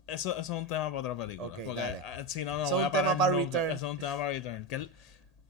eso, eso es un tema para otra película. Porque ah, si no, no voy es a un tema parar para nunca. Return. Eso es un tema para Return. Que es-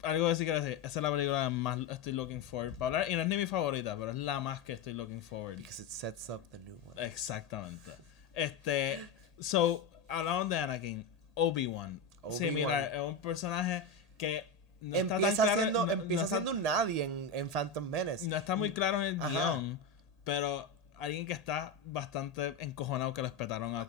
algo que sí quiero decir. Esa es la película que más estoy looking forward para hablar. Y no es ni mi favorita, pero es la más que estoy looking forward. Because it sets up the new one. Exactamente. Este. So, hablamos de Anakin. Obi-Wan. Obi-Wan. Similar. Es un personaje que no está tan empieza claro. siendo, no- empieza no está- un nadie en, en Phantom Menace. no está muy claro en el Ajá. guion. Pero alguien que está bastante encojonado que respetaron a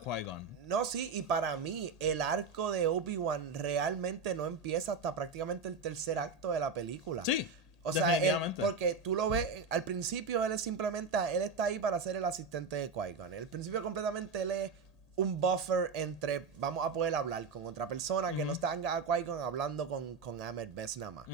Qui-Gon. No, sí, y para mí el arco de Obi-Wan realmente no empieza hasta prácticamente el tercer acto de la película. Sí. O sea, él- porque tú lo ves, al principio él es simplemente, él está ahí para ser el asistente de Qui-Gon. El principio completamente él es un buffer entre, vamos a poder hablar con otra persona que no está a Qui-Gon hablando con, con Ahmed Best nada más.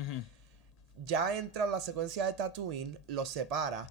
Ya entra la secuencia de Tatooine, los separa.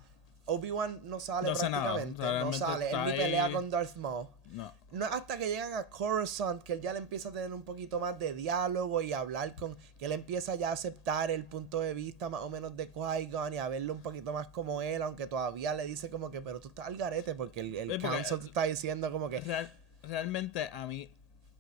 Obi-Wan no sale No nada, prácticamente, no sale, él ni ahí. pelea con Darth Maul. No. No es hasta que llegan a Coruscant que él ya le empieza a tener un poquito más de diálogo y hablar con. que él empieza ya a aceptar el punto de vista más o menos de Qui-Gon y a verlo un poquito más como él, aunque todavía le dice como que, pero tú estás al garete porque el, el porque- council te está diciendo como que. Real- realmente a mí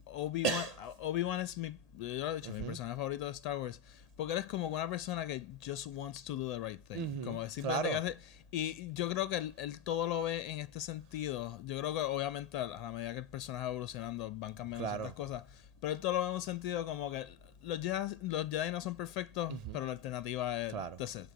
Obi-Wan Obi-Wan es mi yo lo he dicho, mi personaje favorito de Star Wars porque él es como una persona que just wants to do the right thing como que simplemente claro. hace- y yo creo que él, él todo lo ve en este sentido yo creo que obviamente a la medida que el personaje va evolucionando van cambiando Claro. ciertas cosas pero él todo lo ve en un sentido como que los Jedi, los Jedi no son perfectos pero la alternativa es Claro. The Sith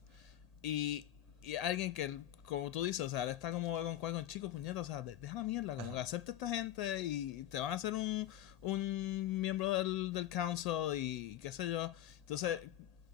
y, y alguien que, como tú dices, o sea, él está como con con chicos, puñetas, o sea, de- deja la mierda, como que acepta esta gente y te van a hacer un, un miembro del, del council y qué sé yo. Entonces,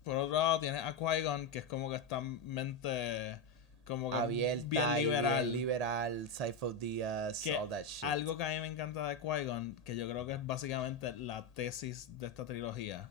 por otro lado, tienes a Qui-Gon, que es como que está mente como que Abierta bien liberal. bien liberal, Sifo Díaz, Que all that shit. Algo que a mí me encanta de Qui-Gon, que yo creo que es básicamente la tesis de esta trilogía,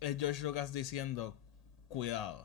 es George Lucas diciendo, cuidado.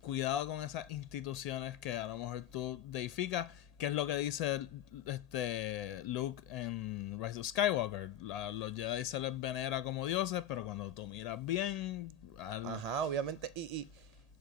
Cuidado con esas instituciones que a lo mejor tú deificas, que es lo que dice este Luke en Rise of Skywalker. La- los Jedi se les venera como dioses, pero cuando tú miras bien... al- Ajá, obviamente. Y, y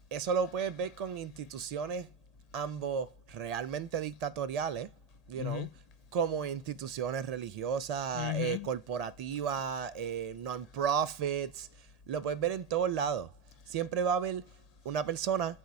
eso lo puedes ver con instituciones ambos realmente dictatoriales, you know, como instituciones religiosas, eh, corporativas, eh, non-profits. Lo puedes ver en todos lados. Siempre va a haber una persona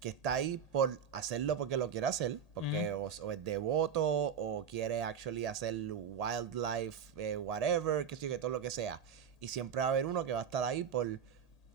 que está ahí por hacerlo porque lo quiere hacer, porque o, o es devoto o quiere actually hacer wildlife, eh, whatever, que que todo lo que sea. Y siempre va a haber uno que va a estar ahí por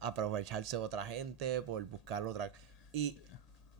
aprovecharse de otra gente, por buscar otra. Y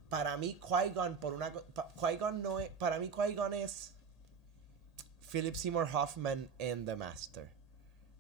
para mí, Qui-Gon, por una. Qui-Gon no es. Para mí, Qui-Gon es. Philip Seymour Hoffman en The Master.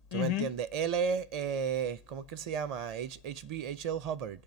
¿Tú me entiendes? Él es. Eh, ¿Cómo es que él se llama? H- HB, H.L. Hubbard.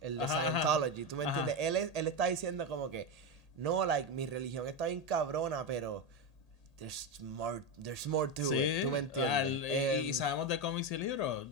El de Ajá. Scientology. ¿Tú me Ajá. entiendes? Él, es- él está diciendo como que. No, like, mi religión está bien cabrona, pero. There's more, there's more to it. ¿Tú me entiendes? al- y- y Em, sabemos de cómics y libros.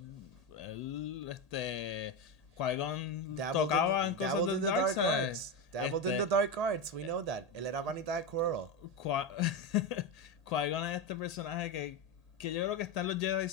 Él, este. Qui-Gon tocaba in- en cosas del in Dark Side. Dabbled in Este- the dark arts, we know that. Él era panita de Quirrell. Qui- Qui-Gon es este personaje que, que yo creo que está en los Jedi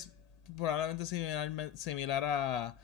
probablemente similar, similar a,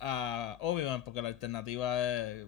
a Obi-Wan, porque la alternativa es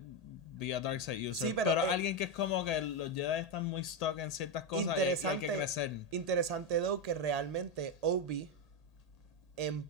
vía Darkseid User. Sí, pero pero, eh, alguien que es como que los Jedi están muy stuck en ciertas cosas y hay- y hay, que crecer. Interesante, though, que realmente Obi em-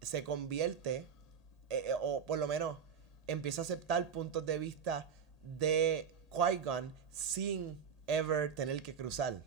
se convierte, eh, eh, por lo menos empieza a aceptar puntos de vista de Qui-Gon sin ever tener que cruzar.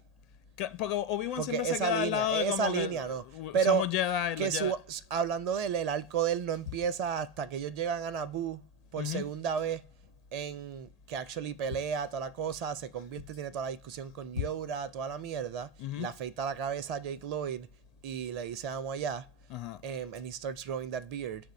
Que- Porque Obi-Wan siempre se queda al línea, lado de esa línea, ¿no? "W- Pero somos Jedi, que los su- Jedi". hablando de él, el arco de él no empieza hasta que ellos llegan a Naboo por segunda vez en que actually pelea toda la cosa, se convierte, tiene toda la discusión con Yoda, toda la mierda, le afeita la cabeza a Jake Lloyd y le dice amo allá, um, and he starts growing that beard.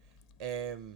Um,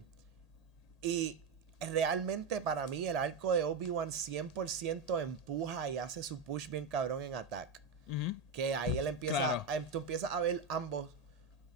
y realmente para mí el arco de Obi-Wan 100% empuja y hace su push bien cabrón en Attack. Ujú. Que ahí él empieza, Claro. a- tú empiezas a ver ambos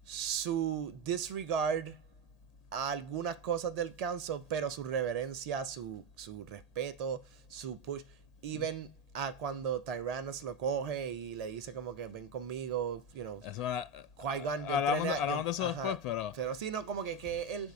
su disregard a algunas cosas del council, pero su reverencia, su, su respeto, su push. Even a cuando Tyrannus lo coge y le dice como que ven conmigo, you know, Eso era- Qui-Gon. entrené- hablamos de eso ajá. después, pero... Pero sí, no, como que, que él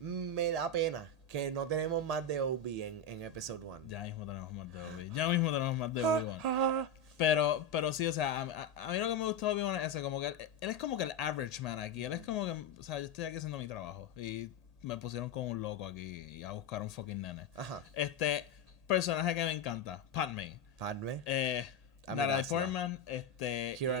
me da pena que no tenemos más de Obi en, en episode 1. Ya mismo tenemos más de Obi. Ya mismo tenemos más de Obi-Wan. Pero, pero sí, o sea, a, a- a mí lo que me gustó de Obi-Wan es ese, como que él, él es como que el average man aquí. Él es como que, o sea, yo estoy aquí haciendo mi trabajo y me pusieron como un loco aquí y a buscar un fucking nene. Ajá. Este personaje que me encanta, Padme. Padme. Eh. Natalie Portman, este... Kira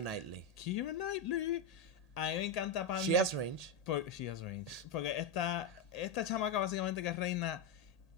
Knightley. Keira Knightley. A mí me encanta Padme. She has range. Por- she has range. Porque esta, esta chamaca básicamente que es reina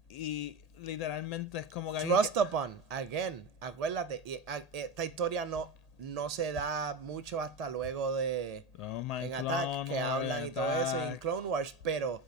y literalmente es como que... Trust que- upon. Again. Acuérdate. y, a- esta historia no, no se da mucho hasta luego de. Más En Attack. Que hablan y todo eso. En. Clone Wars. Pero.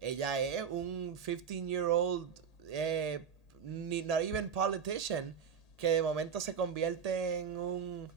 Ella es un 15 year old. Eh, ni- not even politician. Que de momento se convierte en un.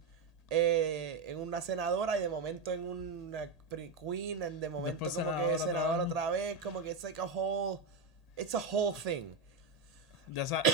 Eh, en una senadora y de momento en una queen and de momento Después como senadora que senadora otra vez como que it's like a whole it's a whole thing Ya sabes.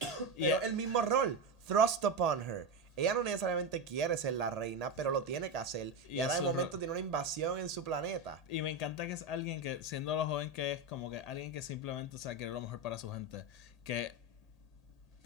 y el mismo rol thrust upon her ella no necesariamente quiere ser la reina pero lo tiene que hacer y, Y ahora de momento tiene una invasión en su planeta Y me encanta que es alguien que, siendo lo joven que es, como que alguien que simplemente, o sea, quiere lo mejor para su gente. Que,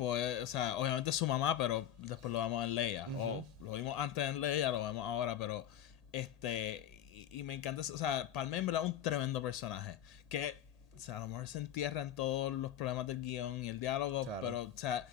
pues, o sea, obviamente es su mamá, pero después lo vemos en Leia. O lo vimos antes en Leia, lo vemos ahora, pero, este, y, y me encanta, eso, o sea, Palme en verdad un tremendo personaje. Que, o sea, a lo mejor se entierra en todos los problemas del guion y el diálogo, Claro. pero, o sea,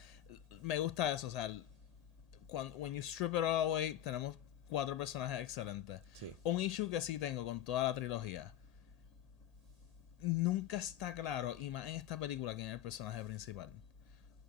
me gusta eso, o sea, cuando, when you strip it all away, tenemos cuatro personajes excelentes. sí Un issue que sí tengo con toda la trilogía. nunca está claro, y más en esta película, quién es el personaje principal.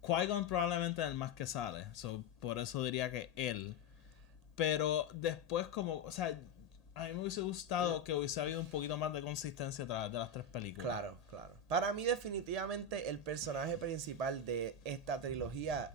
Qui-Gon probablemente es el más que sale, so, por eso diría que él. Pero después como, o sea, a mí me hubiese gustado que hubiese habido un poquito más de consistencia a través de las tres películas. Claro, claro. Para mí definitivamente el personaje principal de esta trilogía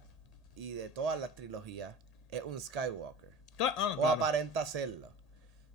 y de todas las trilogías es un Skywalker. Claro, ah, no, o claro. aparenta serlo.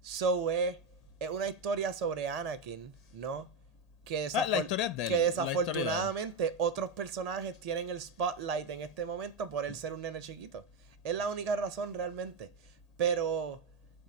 So es, es una historia sobre Anakin, ¿no? Que, Ah, la desafor- historia es de él, que la historia de él. desafortunadamente otros personajes tienen el spotlight en este momento por él ser un nene chiquito. Es la única razón realmente. Pero,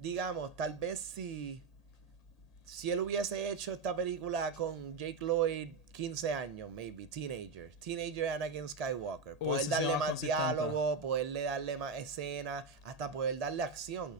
digamos, tal vez si, si él hubiese hecho esta película con Jake Lloyd 15 años, maybe, teenager, teenager Anakin Skywalker, poder darle más diálogo, poderle darle más escena, hasta poder darle acción.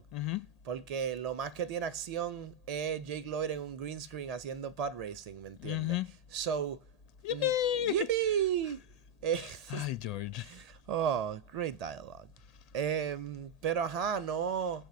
Porque lo más que tiene acción es Jake Lloyd en un green screen haciendo pod racing, ¿me entiendes? Ujú. So, yippee. Eh, Ay, George. oh, great dialogue. Em, pero ajá, no.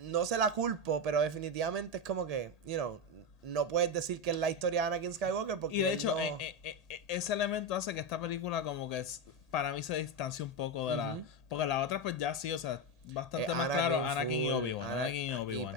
No se la culpo, pero definitivamente es como que, you know, no puedes decir que es la historia de Anakin Skywalker porque. Y de hecho, no- eh, eh, eh, ese elemento hace que esta película como que es- para mí se distancia un poco de la... Porque la otra pues ya sí, o sea, bastante más Anakin claro Anakin y Obi-Wan. Ana- Anakin y Obi-Wan.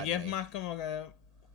Aquí es más como que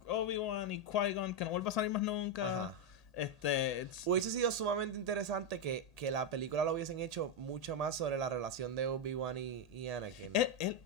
Obi-Wan y Qui-Gon que no vuelve a salir más nunca. Ajá. Este... it's- Hubiese sido sumamente interesante que, que la película lo hubiesen hecho mucho más sobre la relación de Obi-Wan y, y Anakin. Él, él-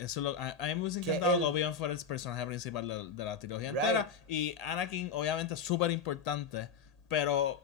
eso es lo, a, a mí me hubiese encantado que Obi-Wan fuera el personaje principal de, de la trilogía Right. entera. Y Anakin, obviamente, es súper importante. Pero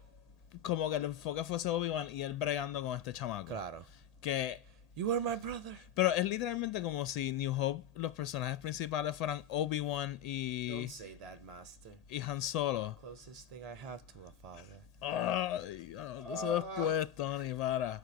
como que el enfoque fuese Obi-Wan y él bregando con este chamaco. Claro. Que. You are my brother. Pero es literalmente como si New Hope, los personajes principales fueran Obi-Wan y, Don't say that, master. y Han Solo. Closest thing I have to my father. Ay, eso después, Tony, para.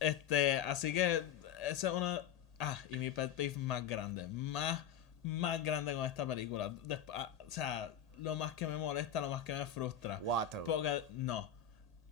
Este, así que esa es una. Ah, y mi pet peeve más grande. Más, más grande con esta película. Ah, o sea, lo más que me molesta, lo más que me frustra. Watto. Porque, no.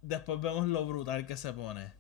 Después vemos lo brutal que se pone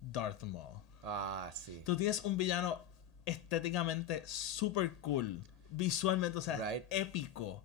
Darth Maul. Ah, sí. Tú tienes un villano estéticamente super cool. Visualmente, o sea, Right. épico.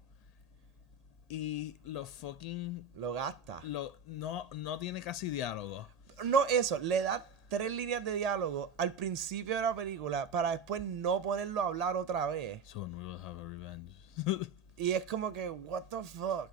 Y lo fucking. Lo gasta. Lo, no, no tiene casi diálogo. No, eso. Le da tres líneas de diálogo al principio de la película para después no ponerlo a hablar otra vez. Soon we will have a revenge. Y es como que, what the fuck.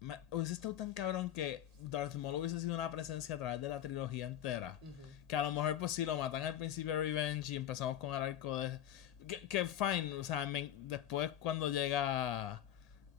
Me- hubiese estado tan cabrón que Darth Maul hubiese sido una presencia a través de la trilogía entera. Que a lo mejor, pues sí, lo matan al principio de Revenge y empezamos con el arco de. Que, que fine, o sea, me- después cuando llega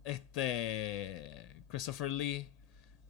este. Christopher Lee,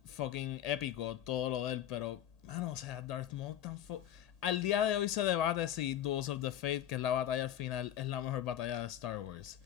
fucking épico, todo lo de él, pero, mano, o sea, Darth Maul tan. fo- Al día de hoy se debate si Duels of the Fate, que es la batalla al final, es la mejor batalla de Star Wars.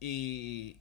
Y.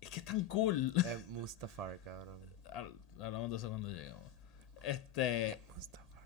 Es que es tan cool. Es Mustafar, cabrón. Habl- Hablamos de eso cuando lleguemos. Este. Mustafar.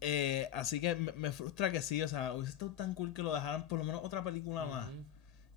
eh, así que me, me frustra que sí, o sea, hubiese estado tan cool que lo dejaran por lo menos otra película más.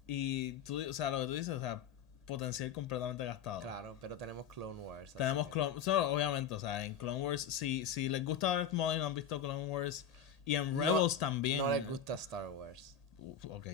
Y tú, o sea, lo que tú dices, o sea, potencial completamente gastado. Claro, pero tenemos Clone Wars. Tenemos Clone so, obviamente, o sea, en Clone Wars, si, si les gusta Darth Maul y no han visto Clone Wars, y en Rebels también. No les gusta Star Wars. Uf, ok.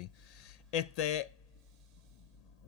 Este.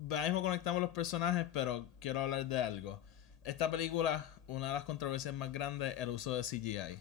Ahora mismo conectamos los personajes, pero quiero hablar de algo. Esta película, una de las controversias más grandes, el uso de CGI.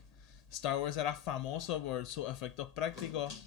Star Wars era famoso por sus efectos prácticos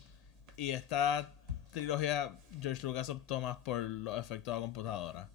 y esta trilogía George Lucas optó más por los efectos de computadora.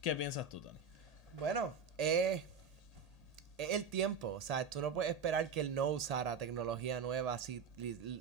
¿Qué piensas tú, Tony? Bueno, es, es el tiempo. O sea, tú no puedes esperar que él no usara tecnología nueva si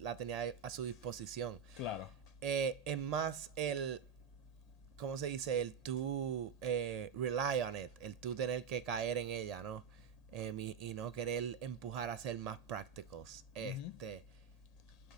la tenía a su disposición. Claro. Eh, es más el, ¿cómo se dice? El tú eh, rely on it, el tú tener que caer en ella, ¿no? Y, y no querer empujar a ser más practicals. Este,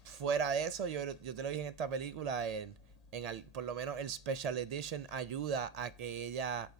fuera de eso, yo, yo te lo dije en esta película, en, en al- por lo menos el Special Edition ayuda a que ella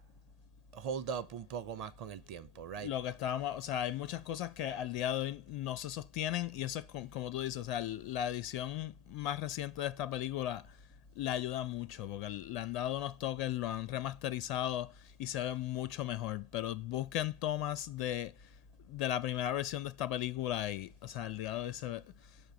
hold up un poco más con el tiempo, right? Lo que estábamos, o sea, hay muchas cosas que al día de hoy no se sostienen y eso es com- como tú dices, o sea, la edición más reciente de esta película le ayuda mucho porque le han dado unos toques, lo han remasterizado y se ve mucho mejor, pero busquen tomas de, de la primera versión de esta película y, o sea, al día de hoy se ve,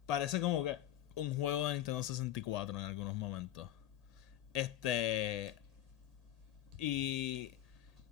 parece como que un juego de Nintendo 64 en algunos momentos. Este, Y.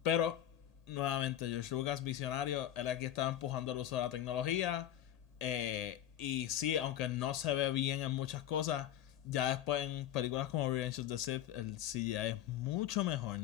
Pero, nuevamente, George Lucas, visionario, él aquí estaba empujando el uso de la tecnología. eh, y sí, aunque no se ve bien en muchas cosas, ya después en películas como Revenge of the Sith, el CGI es mucho mejor.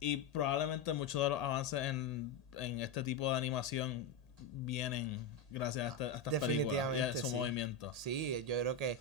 Y probablemente muchos de los avances en, en este tipo de animación vienen gracias a, a estas películas y a su sí. movimiento. Sí, yo creo que,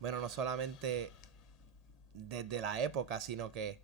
bueno, no solamente desde la época, sino que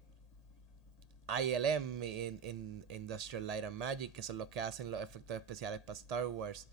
ILM, in- in- Industrial Light and Magic, que son los que hacen los efectos especiales para Star Wars,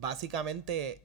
básicamente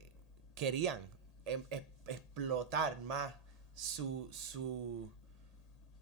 querían em- explotar más su, su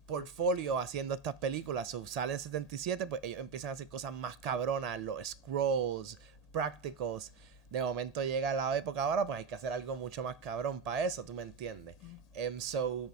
portfolio haciendo estas películas. So, sale en 77, pues ellos empiezan a hacer cosas más cabronas, los scrolls, practicals. De momento llega la época ahora, pues hay que hacer algo mucho más cabrón para eso, tú me entiendes. Em, so,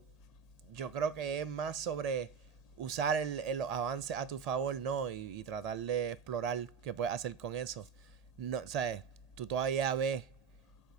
yo creo que es más sobre usar el, el- los avances a tu favor, ¿no? Y, y tratar de explorar qué puedes hacer con eso. No, ¿sabes? Tú todavía ves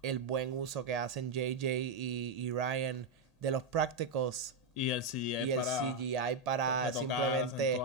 el buen uso que hacen JJ y, y Ryan de los practicals Y el CGI y el para CGI para simplemente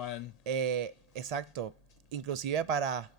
eh, exacto inclusive para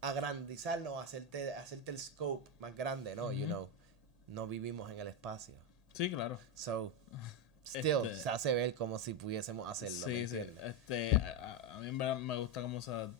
agrandizarlo hacerte hacerte el scope más grande no you know no vivimos en el espacio Sí, claro. so still Este- se hace ver como si pudiésemos hacerlo ¿me Sí, sí. Este, a, a mí en verdad me gusta cómo se ha,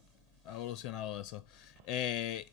ha evolucionado eso. Eh,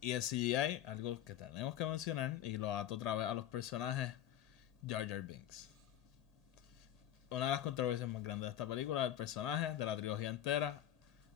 y el CGI, algo que tenemos que mencionar, y lo ato otra vez a los personajes, Jar Jar Binks. Una de las controversias más grandes de esta película, el personaje de la trilogía entera.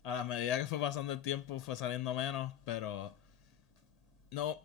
A la medida que fue pasando el tiempo fue saliendo menos, pero no,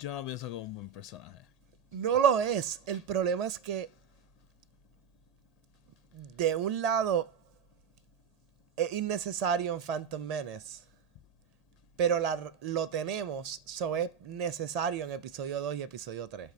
yo no pienso que es un buen personaje. no lo es el problema es que de un lado es innecesario en Phantom Menace pero la, lo tenemos so es necesario en episodio 2 y episodio 3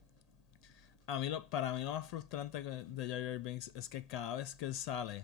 A mí lo, para mí lo más frustrante de Jar Jar Binks es que cada vez que él sale,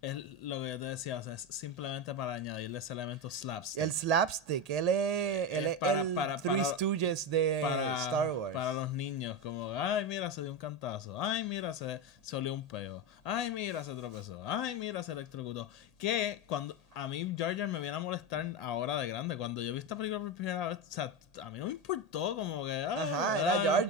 es lo que yo te decía, o sea, es simplemente para añadirle ese elemento slapstick. El slapstick, él es, él Es para- el para- Three para- Stooges de para, Star Wars. para los niños, como, ay, mira, se dio un cantazo, ay, mira, se, se olió un peo, ay, mira, se tropezó, ay, mira, se electrocutó. Que cuando a mí Jar me viene a molestar ahora de grande, cuando yo vi esta película por primera vez, o sea, a mí no me importó, como que, ah, Ajá, ah, era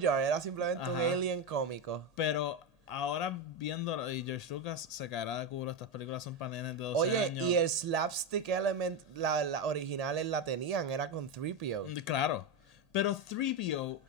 Jar, era simplemente un alien cómico. Pero ahora viendo y George Lucas se caerá de culo, estas películas son para nenes de 12 Oye, años. y el slapstick element, la, la originales la tenían, era con 3PO. Mm, Claro. Pero 3PO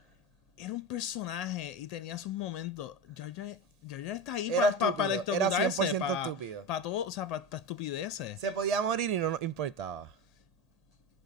era un personaje y tenía sus momentos. Jar Jar, está ahí para pa, era electrocutarse. 100% Para todo, o sea, para estupideces. Se podía morir y no nos importaba.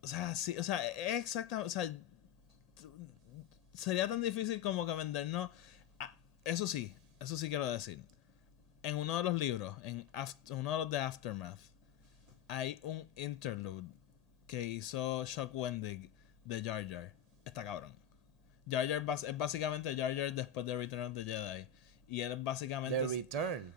O sea, sí, o sea, exactamente. O sea, sería tan difícil como que vendernos. Ah, Eso sí, eso sí quiero decir. En uno de los libros, en Aft- uno de los de Aftermath, hay un interlude que hizo Shock Wendig de Jar Jar. Está cabrón. Jar Jar es básicamente Jar Jar después de Return of the Jedi. Y él básicamente. The Return.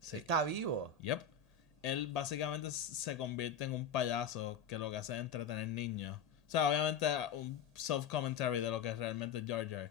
Sí. Está vivo. Yep. Él básicamente se convierte en un payaso que lo que hace es entretener niños. O sea, obviamente un self-commentary de lo que es realmente Jar Jar.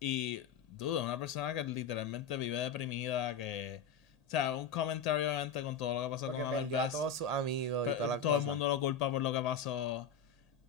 Y, duda, una persona que literalmente vive deprimida, que... O sea, un comentario obviamente con todo lo que pasó Porque con Amel perdió a todos sus amigos y toda la todo el mundo lo culpa por lo que pasó.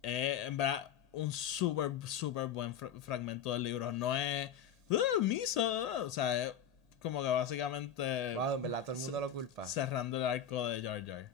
Es, en verdad, un súper, súper buen fra- fragmento del libro. No es... "Ah, misa. O sea, es como que básicamente Wow, en verdad todo el mundo lo culpa. cerrando el arco de Jar Jar.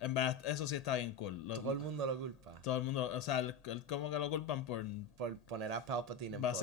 En verdad, eso sí está bien cool. Lo- Todo el mundo lo culpa. todo el mundo, o sea, el, el- como que lo culpan por Por poner a Palpatine en poder.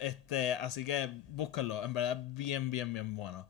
Este, así que búsquenlo, en verdad es bien, bien, bien bueno.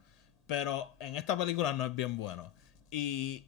Pero en esta película no es bien bueno. Y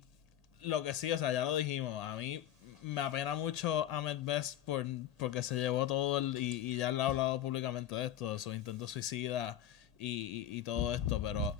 lo que sí, o sea, ya lo dijimos, a mí me apena mucho Ahmed Best por, porque se llevó todo el, y, y ya le ha hablado públicamente de esto, de su intento suicida y, y, y todo esto, pero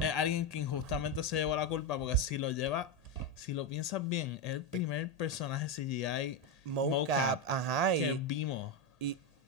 es alguien que injustamente se llevó la culpa porque si lo lleva, si lo piensas bien, es el primer personaje CGI Mocap, mocap ajá, que y, vimos.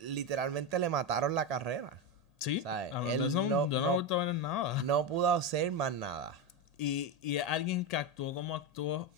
Literalmente le mataron la carrera. Sí, ¿Sabes? a Él no, no- yo no, he vuelto a ver nada. No pudo hacer más nada. Y, y alguien que actuó como actuó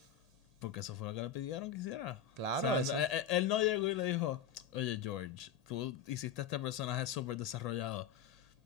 porque eso fue lo que le pidieron que hiciera. Claro, O sea, eso- él, no llegó y le dijo, oye George, tú hiciste este personaje súper desarrollado.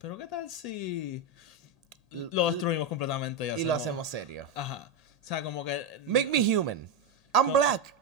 Pero qué tal si lo destruimos completamente. Y, y lo hacemos serio. Ajá. O sea, como que. Make me human. I'm black.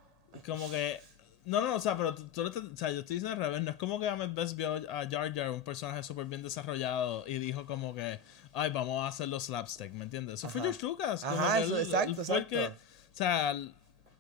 Como que. No, no, o sea, pero tú, tú lo o sea, yo estoy diciendo al revés. No es como que Ahmed Best vio a Jar Jar, un personaje súper bien desarrollado, y dijo como que, ay, vamos a hacerlo slapstick, ¿me entiendes? Eso fue Ajá. George Lucas. como Ajá, que eso, él- exacto, él fue el que- exacto. o sea,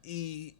y.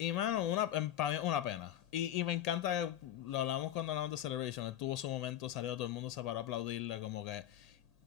Y, mano, una, para mí una pena. Y, y me encanta, que lo hablamos cuando hablamos de Celebration, él tuvo su momento, salió todo el mundo se paró a aplaudirle, como que...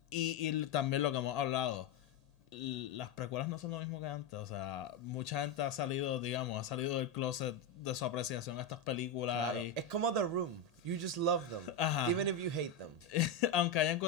Y, y también lo que hemos hablado, las precuelas no son lo mismo que antes, o sea, mucha gente ha salido, digamos, ha salido del closet de su apreciación a estas películas. Claro. y- Es como The Room. You just love them. Ajá. Even if you hate them. aunque hayan...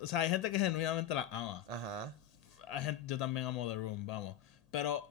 O sea, hay gente que genuinamente las ama. Ajá. hay gente- yo también amo The Room, vamos. Pero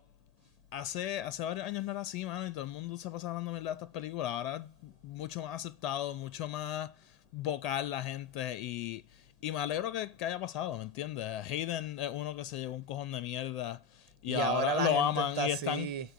hace, hace varios años no era así, mano, y todo el mundo se pasa hablando mierda de estas películas. Ahora mucho más aceptado, mucho más vocal la gente y, y me alegro que, que haya pasado, ¿me entiendes? Hayden es uno que se llevó un cojón de mierda y, Y ahora, ahora lo aman está y están así.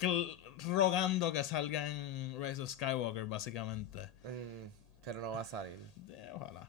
rogando que salga en Rise of Skywalker, básicamente. Mm, pero no va a salir. Eh, ojalá.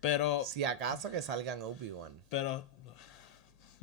Pero, Si acaso que salgan Obi-Wan. pero...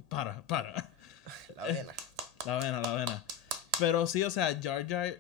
Para, para. La vena. La vena, la vena. Pero sí, o sea, Jar Jar.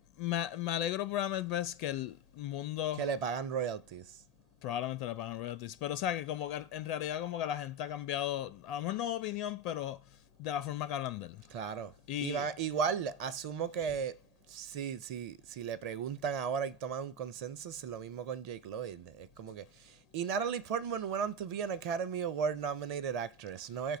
Me, me alegro por Ahmed Best que el mundo. que le pagan royalties. Probablemente le pagan royalties. Pero o sea, que como que en realidad, como que la gente ha cambiado. A lo mejor no opinión, pero de la forma que hablan de él. Claro. Y- Y va- igual, asumo que si, si, si le preguntan ahora y toman un consenso, es lo mismo con Jake Lloyd. Es como que. Y Natalie Portman went on to be an Academy Award nominated actress. No es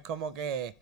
como que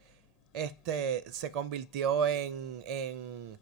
este se convirtió en, en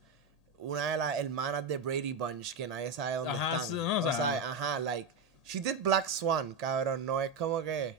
una de las hermanas de Brady Bunch que nadie sabe dónde Ajá, están. sí, no, o sea, ajá, like. She did Black Swan, cabrón. No es como que.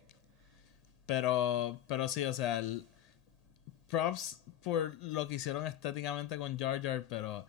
Pero, pero sí, o sea, el, props por lo que hicieron estéticamente con Jar Jar, pero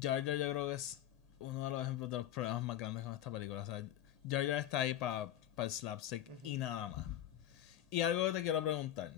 Jar Jar yo creo que es uno de los ejemplos de los problemas más grandes con esta película. O sea, Jar Jar está ahí para el slapstick y nada más. Y algo que te quiero preguntar.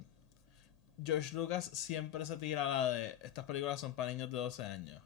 George Lucas siempre se tira la de estas películas son para niños de 12 años.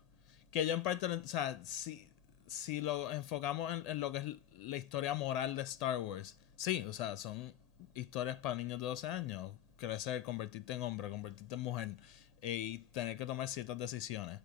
Que yo en parte, o sea, si, si lo enfocamos en, en lo que es la historia moral de Star Wars, sí, o sea, son historias para niños de 12 años. Crecer, convertirte en hombre, convertirte en mujer eh, y tener que tomar ciertas decisiones.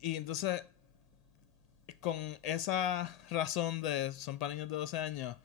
Y entonces, con esa razón de son para niños de 12 años,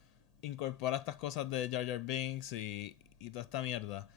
incorpora estas cosas de Jar Jar Binks y, y toda esta mierda.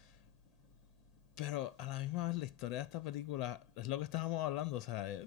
Pero a la misma vez la historia de esta película es lo que estábamos hablando, o sea, eh,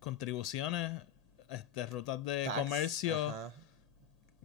contribuciones, este, rutas de tax, comercio, ajá.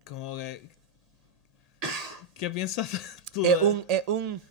como que... ¿Qué piensas tú? es un, es un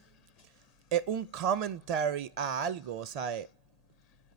es un commentary a algo, o sea, es-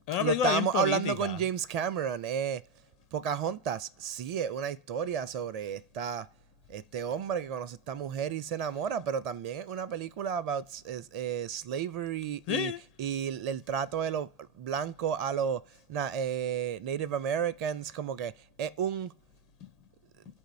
es lo estábamos hablando con. James Cameron, eh, Pocahontas, sí, es una historia sobre esta este hombre que conoce a esta mujer y se enamora, pero también es una película about eh, slavery y- Sí. y, el, el trato de los blancos a los na- eh, Native Americans, como que es un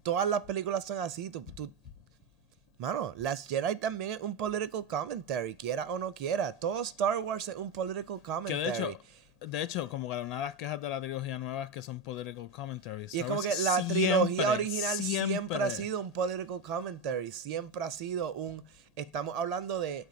todas las películas son así, tú, tú Mano, Last Jedi también es un political commentary, quiera o no quiera. Todo Star Wars es un political Que commentary. de hecho, de hecho, como que una de las quejas de la trilogía nueva es que son political commentaries. y es como que la siempre, trilogía original siempre. ha sido un political commentary. Siempre ha sido un. Estamos hablando de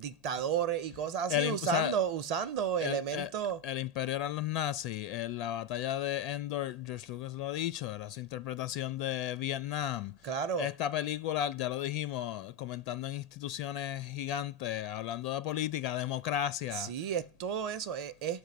dictadores y cosas así, El- o sea, usando, usando el- elementos. El, el imperio eran los nazis. En la batalla de Endor, George Lucas lo ha dicho, era su interpretación de Vietnam. claro. Esta película, ya lo dijimos, comentando en instituciones gigantes, hablando de política, democracia. Sí, es todo eso. Es, es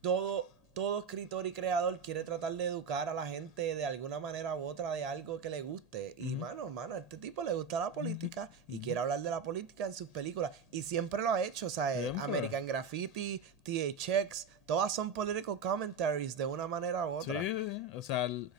todo, todo escritor y creador quiere tratar de educar a la gente de alguna manera u otra de algo que le guste. Y mano, mano, a este tipo le gusta la política y quiere hablar de la política en sus películas. Y siempre lo ha hecho. O sea, eh. American Graffiti, THX, todas son political commentaries de una manera u Sí, otra. sí, sí. O sea, el-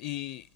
y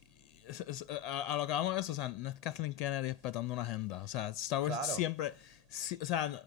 a, a lo que vamos de eso, o sea, no es Kathleen Kennedy espetando una agenda. O sea, Star Wars Claro. siempre. sí, o sea, no,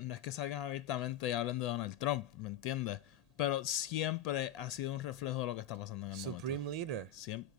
no es que salgan abiertamente y hablen de Donald Trump, ¿me entiendes? Pero siempre ha sido un reflejo de lo que está pasando en el Supreme momento. Leader. Siempre.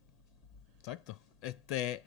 Exacto. Este.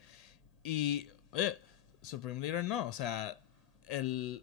Y. Oye, Supreme Leader no. O sea, el.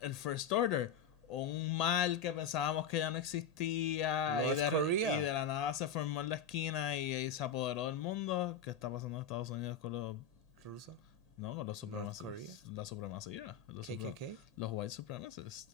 El First Order. un mal que pensábamos que ya no existía y de, Korea. y de la nada se formó en la esquina y, y se apoderó del mundo. ¿Qué está pasando en Estados Unidos con los, Ruso. no, con los supremacistas? La supremacía. Los, KKK. los white supremacists.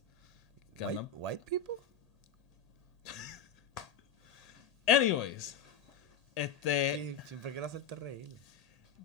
White people? Anyways. Este. Sí, siempre quiero hacerte reír.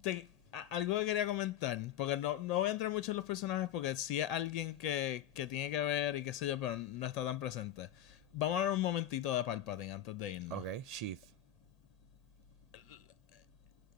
te- a- algo que quería comentar, porque no, no voy a entrar mucho en los personajes, porque sí es alguien que, que tiene que ver y qué sé yo, pero no está tan presente. Vamos a hablar un momentito de Palpatine antes de irnos. Ok, Sheaf.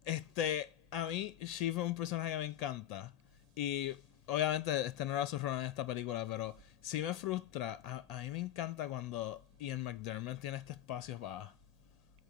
Este, a mí, Sheev es un personaje que me encanta. Y obviamente este no era su rol en esta película, pero sí me frustra. A, a mí me encanta cuando Ian McDermott tiene este espacio para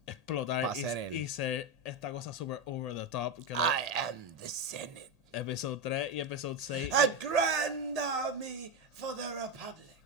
explotar y, ser y ser esta cosa super over the top. Que lo- I am the Senate. episodio 3 y episodio 6. A grand army for the Republic.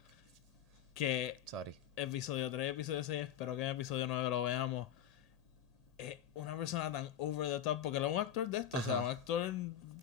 Que Sorry. episodio 3 y episodio 6, espero que en episodio 9 lo veamos. Es una persona tan over the top, porque él es un actor de esto, o sea, un actor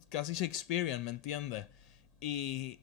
casi Shakespearean, ¿me entiendes? Y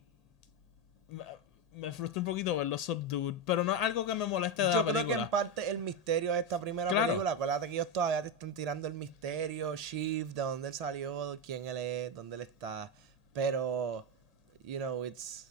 me, frustra un poquito verlo subdued, pero no es algo que me moleste de Yo la creo que película. en parte el misterio de esta primera Claro. película, acuérdate que ellos todavía te están tirando el misterio, Sheaf, de dónde él salió, quién él es, dónde él está. Pero, you know, it's,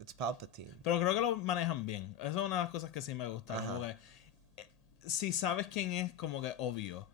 it's Palpatine. Pero creo que lo manejan bien. Esa es una de las cosas que sí me gusta. Ajá. Como que, eh, si sabes quién es, como que obvio.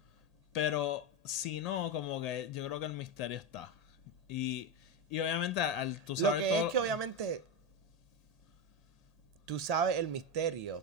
Pero si no, como que yo creo que el misterio está. Y, y obviamente al tú Lo sabes que todo. es que obviamente tú sabes el misterio,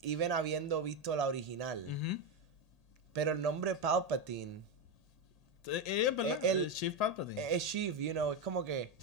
even habiendo visto la original. Ujú. Pero el nombre Palpatine Eh, eh, es verdad, el- el Chief Palpatine. es Sheaf, you know, es como que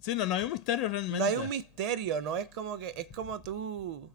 sí, no, no hay un misterio realmente. no hay un misterio, no es como que es como tú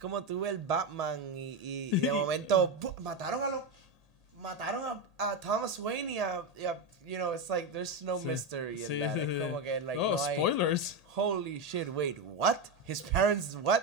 como tú ves el Batman y, y- y de momento mataron a los mataron a, a Thomas Wayne y a, y a- you know, it's like there's no Sí, mystery in sí, that. sí, Es como que like oh, no hay- spoilers. Holy shit, wait, what? His parents what?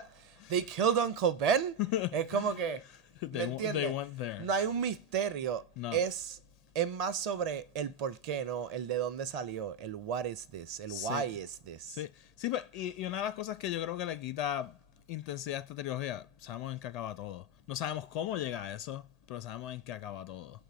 They killed Uncle Ben? es como que ¿me They, went there. No hay un misterio. No. Es, es más sobre el por qué, ¿no? El de dónde salió. El what is this. El Sí. why is this. Sí, sí pero- y, y una de las cosas que yo creo que le quita intensidad a esta trilogía, sabemos en qué acaba todo. No sabemos cómo llega a eso, pero sabemos en qué acaba todo.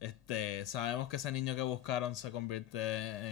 Este, sabemos que ese niño que buscaron se convierte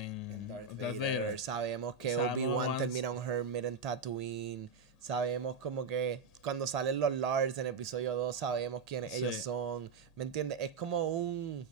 en, En Darth, Darth Vader. Vader. Sabemos que Obi-Wan termina un Hermit en Tatooine. Sabemos como que cuando salen los Lars en episodio 2 sabemos quiénes Sí. ellos son. ¿Me entiendes? Es como un...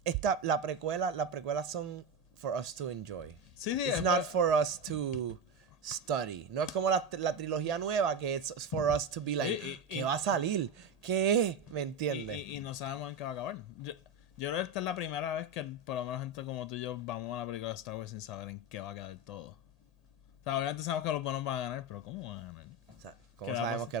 Esta, la precuela, las precuelas son for us to enjoy. Sí, sí, It's es- not for us to study. No es como la, la trilogía nueva que es for us to be like, Y- y- ¿qué y- va a salir? ¿Qué? ¿Me entiendes? y- y no sabemos en qué va a acabar. Yo, yo creo que esta es la primera vez que por lo menos gente como tú y yo vamos a la película de Star Wars sin saber en qué va a quedar todo. O sea, obviamente sabemos que los buenos van a ganar, pero ¿cómo van a ganar? O sea, ¿Cómo ¿qué va a sabemos que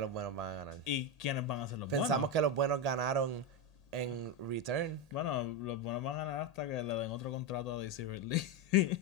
los buenos van a ganar? ¿Y quiénes van a ser los Pensamos buenos? que los buenos ganaron en Return. Bueno, los buenos van a ganar hasta que le den otro contrato a Daisy Ridley.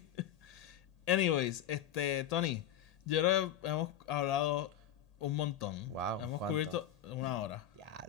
Anyways, este, Tony, yo creo que hemos hablado un montón. Wow, Hemos ¿cuánto? cubierto una hora.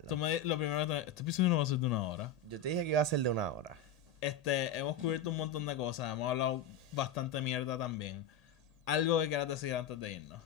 Tú me lo primero que te- este episodio no va a ser de una hora. Yo te dije que iba a ser de una hora. Este, hemos cubierto un montón de cosas. Hemos hablado bastante mierda también. Algo que quieras decir antes de irnos.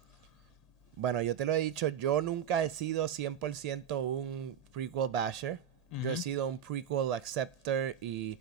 Bueno, yo te lo he dicho, yo nunca he sido 100% un prequel basher. Yo he sido un prequel acceptor y...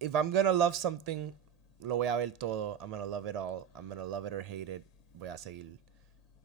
If I'm gonna love something, lo voy a ver todo. I'm gonna love it all. I'm gonna love it or hate it. Voy a seguir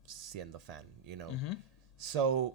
siendo fan, you know. Ujú. So,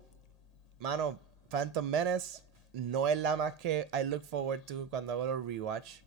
mano, Phantom Menace no es la más que I look forward to cuando hago los rewatch.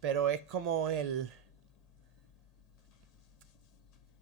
Pero es como el.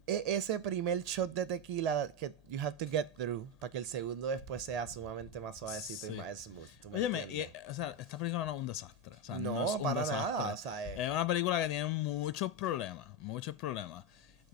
e- ese primer shot de tequila que you have to get through para que el segundo después sea sumamente más suavecito Sí. y más smooth. ¿tú me Óyeme, y, eh, o sea, esta película no es un desastre. O sea, no, no, es un para desastre. nada. O sea, es- Es una película que tiene muchos problemas, muchos problemas.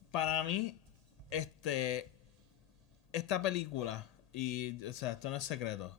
Para mí, este, esta película, y, o sea, esto no es secreto,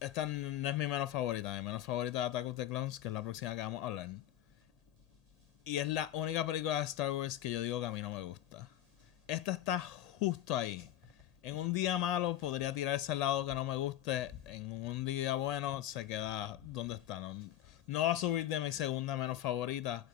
esta no es mi menos favorita. Mi menos favorita es Attack of the Clones, que es la próxima que vamos a hablar. Y es la única película de Star Wars que yo digo que a mí no me gusta. Esta está justo ahí. En un día malo podría tirarse al lado que no me guste. En un día bueno se queda donde está. No, no va a subir de mi segunda menos favorita.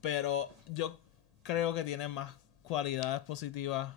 Pero yo creo que tiene más cualidades positivas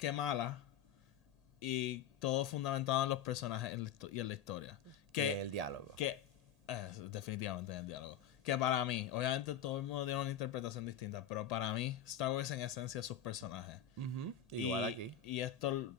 que malas. Y todo fundamentado en los personajes en y en la historia. Que, el diálogo. que eh, definitivamente en el diálogo. Que para mí, obviamente todo el mundo tiene una interpretación distinta, pero para mí, Star Wars en esencia es sus personajes. Ujú, Igual y, aquí. Y esto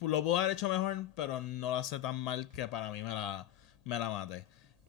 lo pudo haber hecho mejor, pero no lo hace tan mal que para mí me la, me la mate.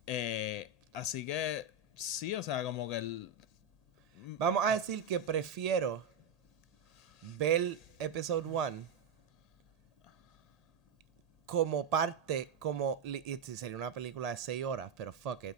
Eh, así que sí, o sea, como que el... Vamos a decir que prefiero ver Episode 1 como parte, como sería una película de 6 horas, pero fuck it.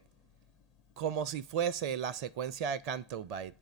Como si fuese la secuencia de Canto Bite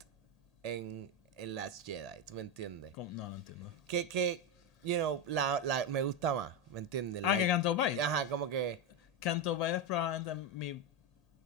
en, en Last Jedi, ¿tú me entiendes? como- no, no entiendo. Que, que, you know, la, la, me gusta más, ¿me entiendes? Ah, que Canto Bite. Ajá, como que, Canto Bite es probablemente mi,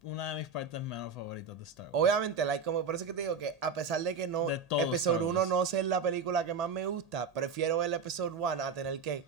una de mis partes menos favoritas de Star Wars. obviamente, like, como por eso que te digo que a pesar de que no, De Star 1 Wars. no ser la película que más me gusta, prefiero ver el Episode 1 a tener que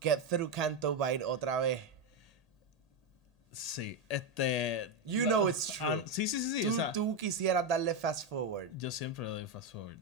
get through Canto Bite otra vez. Sí, este... You know it's true. Ah, sí, sí, sí, sí. tú, o sea, tú quisieras darle fast forward. Yo siempre le doy fast forward.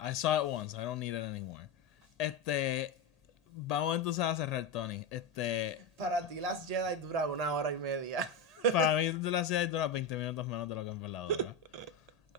I saw it once, I don't need it anymore. Este. Vamos entonces a cerrar, Tony. Este. Para ti Last Jedi dura una hora y media. Para mí, de la serie dura 20 minutos menos de lo que en verdad dura.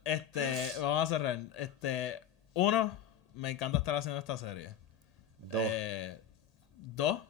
Este. Vamos a cerrar. Este. Uno, me encanta estar haciendo esta serie. Dos. Eh, dos,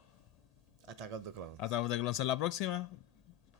Hasta con tu clone. Attack of the Clones en la próxima.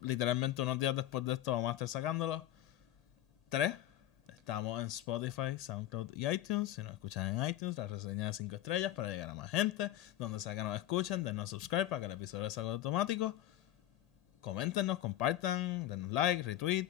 Literalmente unos días después de esto vamos a estar sacándolo. Tres, estamos en Spotify, SoundCloud y iTunes. Si nos escuchan en iTunes, la reseña de 5 estrellas para llegar a más gente. Donde sea que nos escuchen, denos subscribe para que el episodio salga automático. Coméntenos, compartan, denos like, retweet,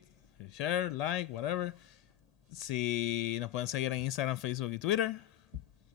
share, like, whatever. Si nos pueden seguir en Instagram, Facebook y Twitter.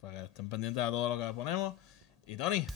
Para que estén pendientes de todo lo que ponemos. Y Tony,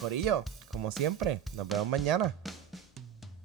Corillo, como siempre, nos vemos mañana.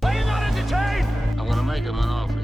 I'm gonna make him an offer.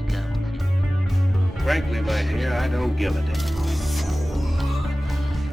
Frankly, my dear, I don't give a damn.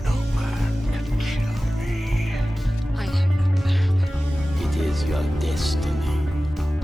No man can kill me. I am not. It is your destiny.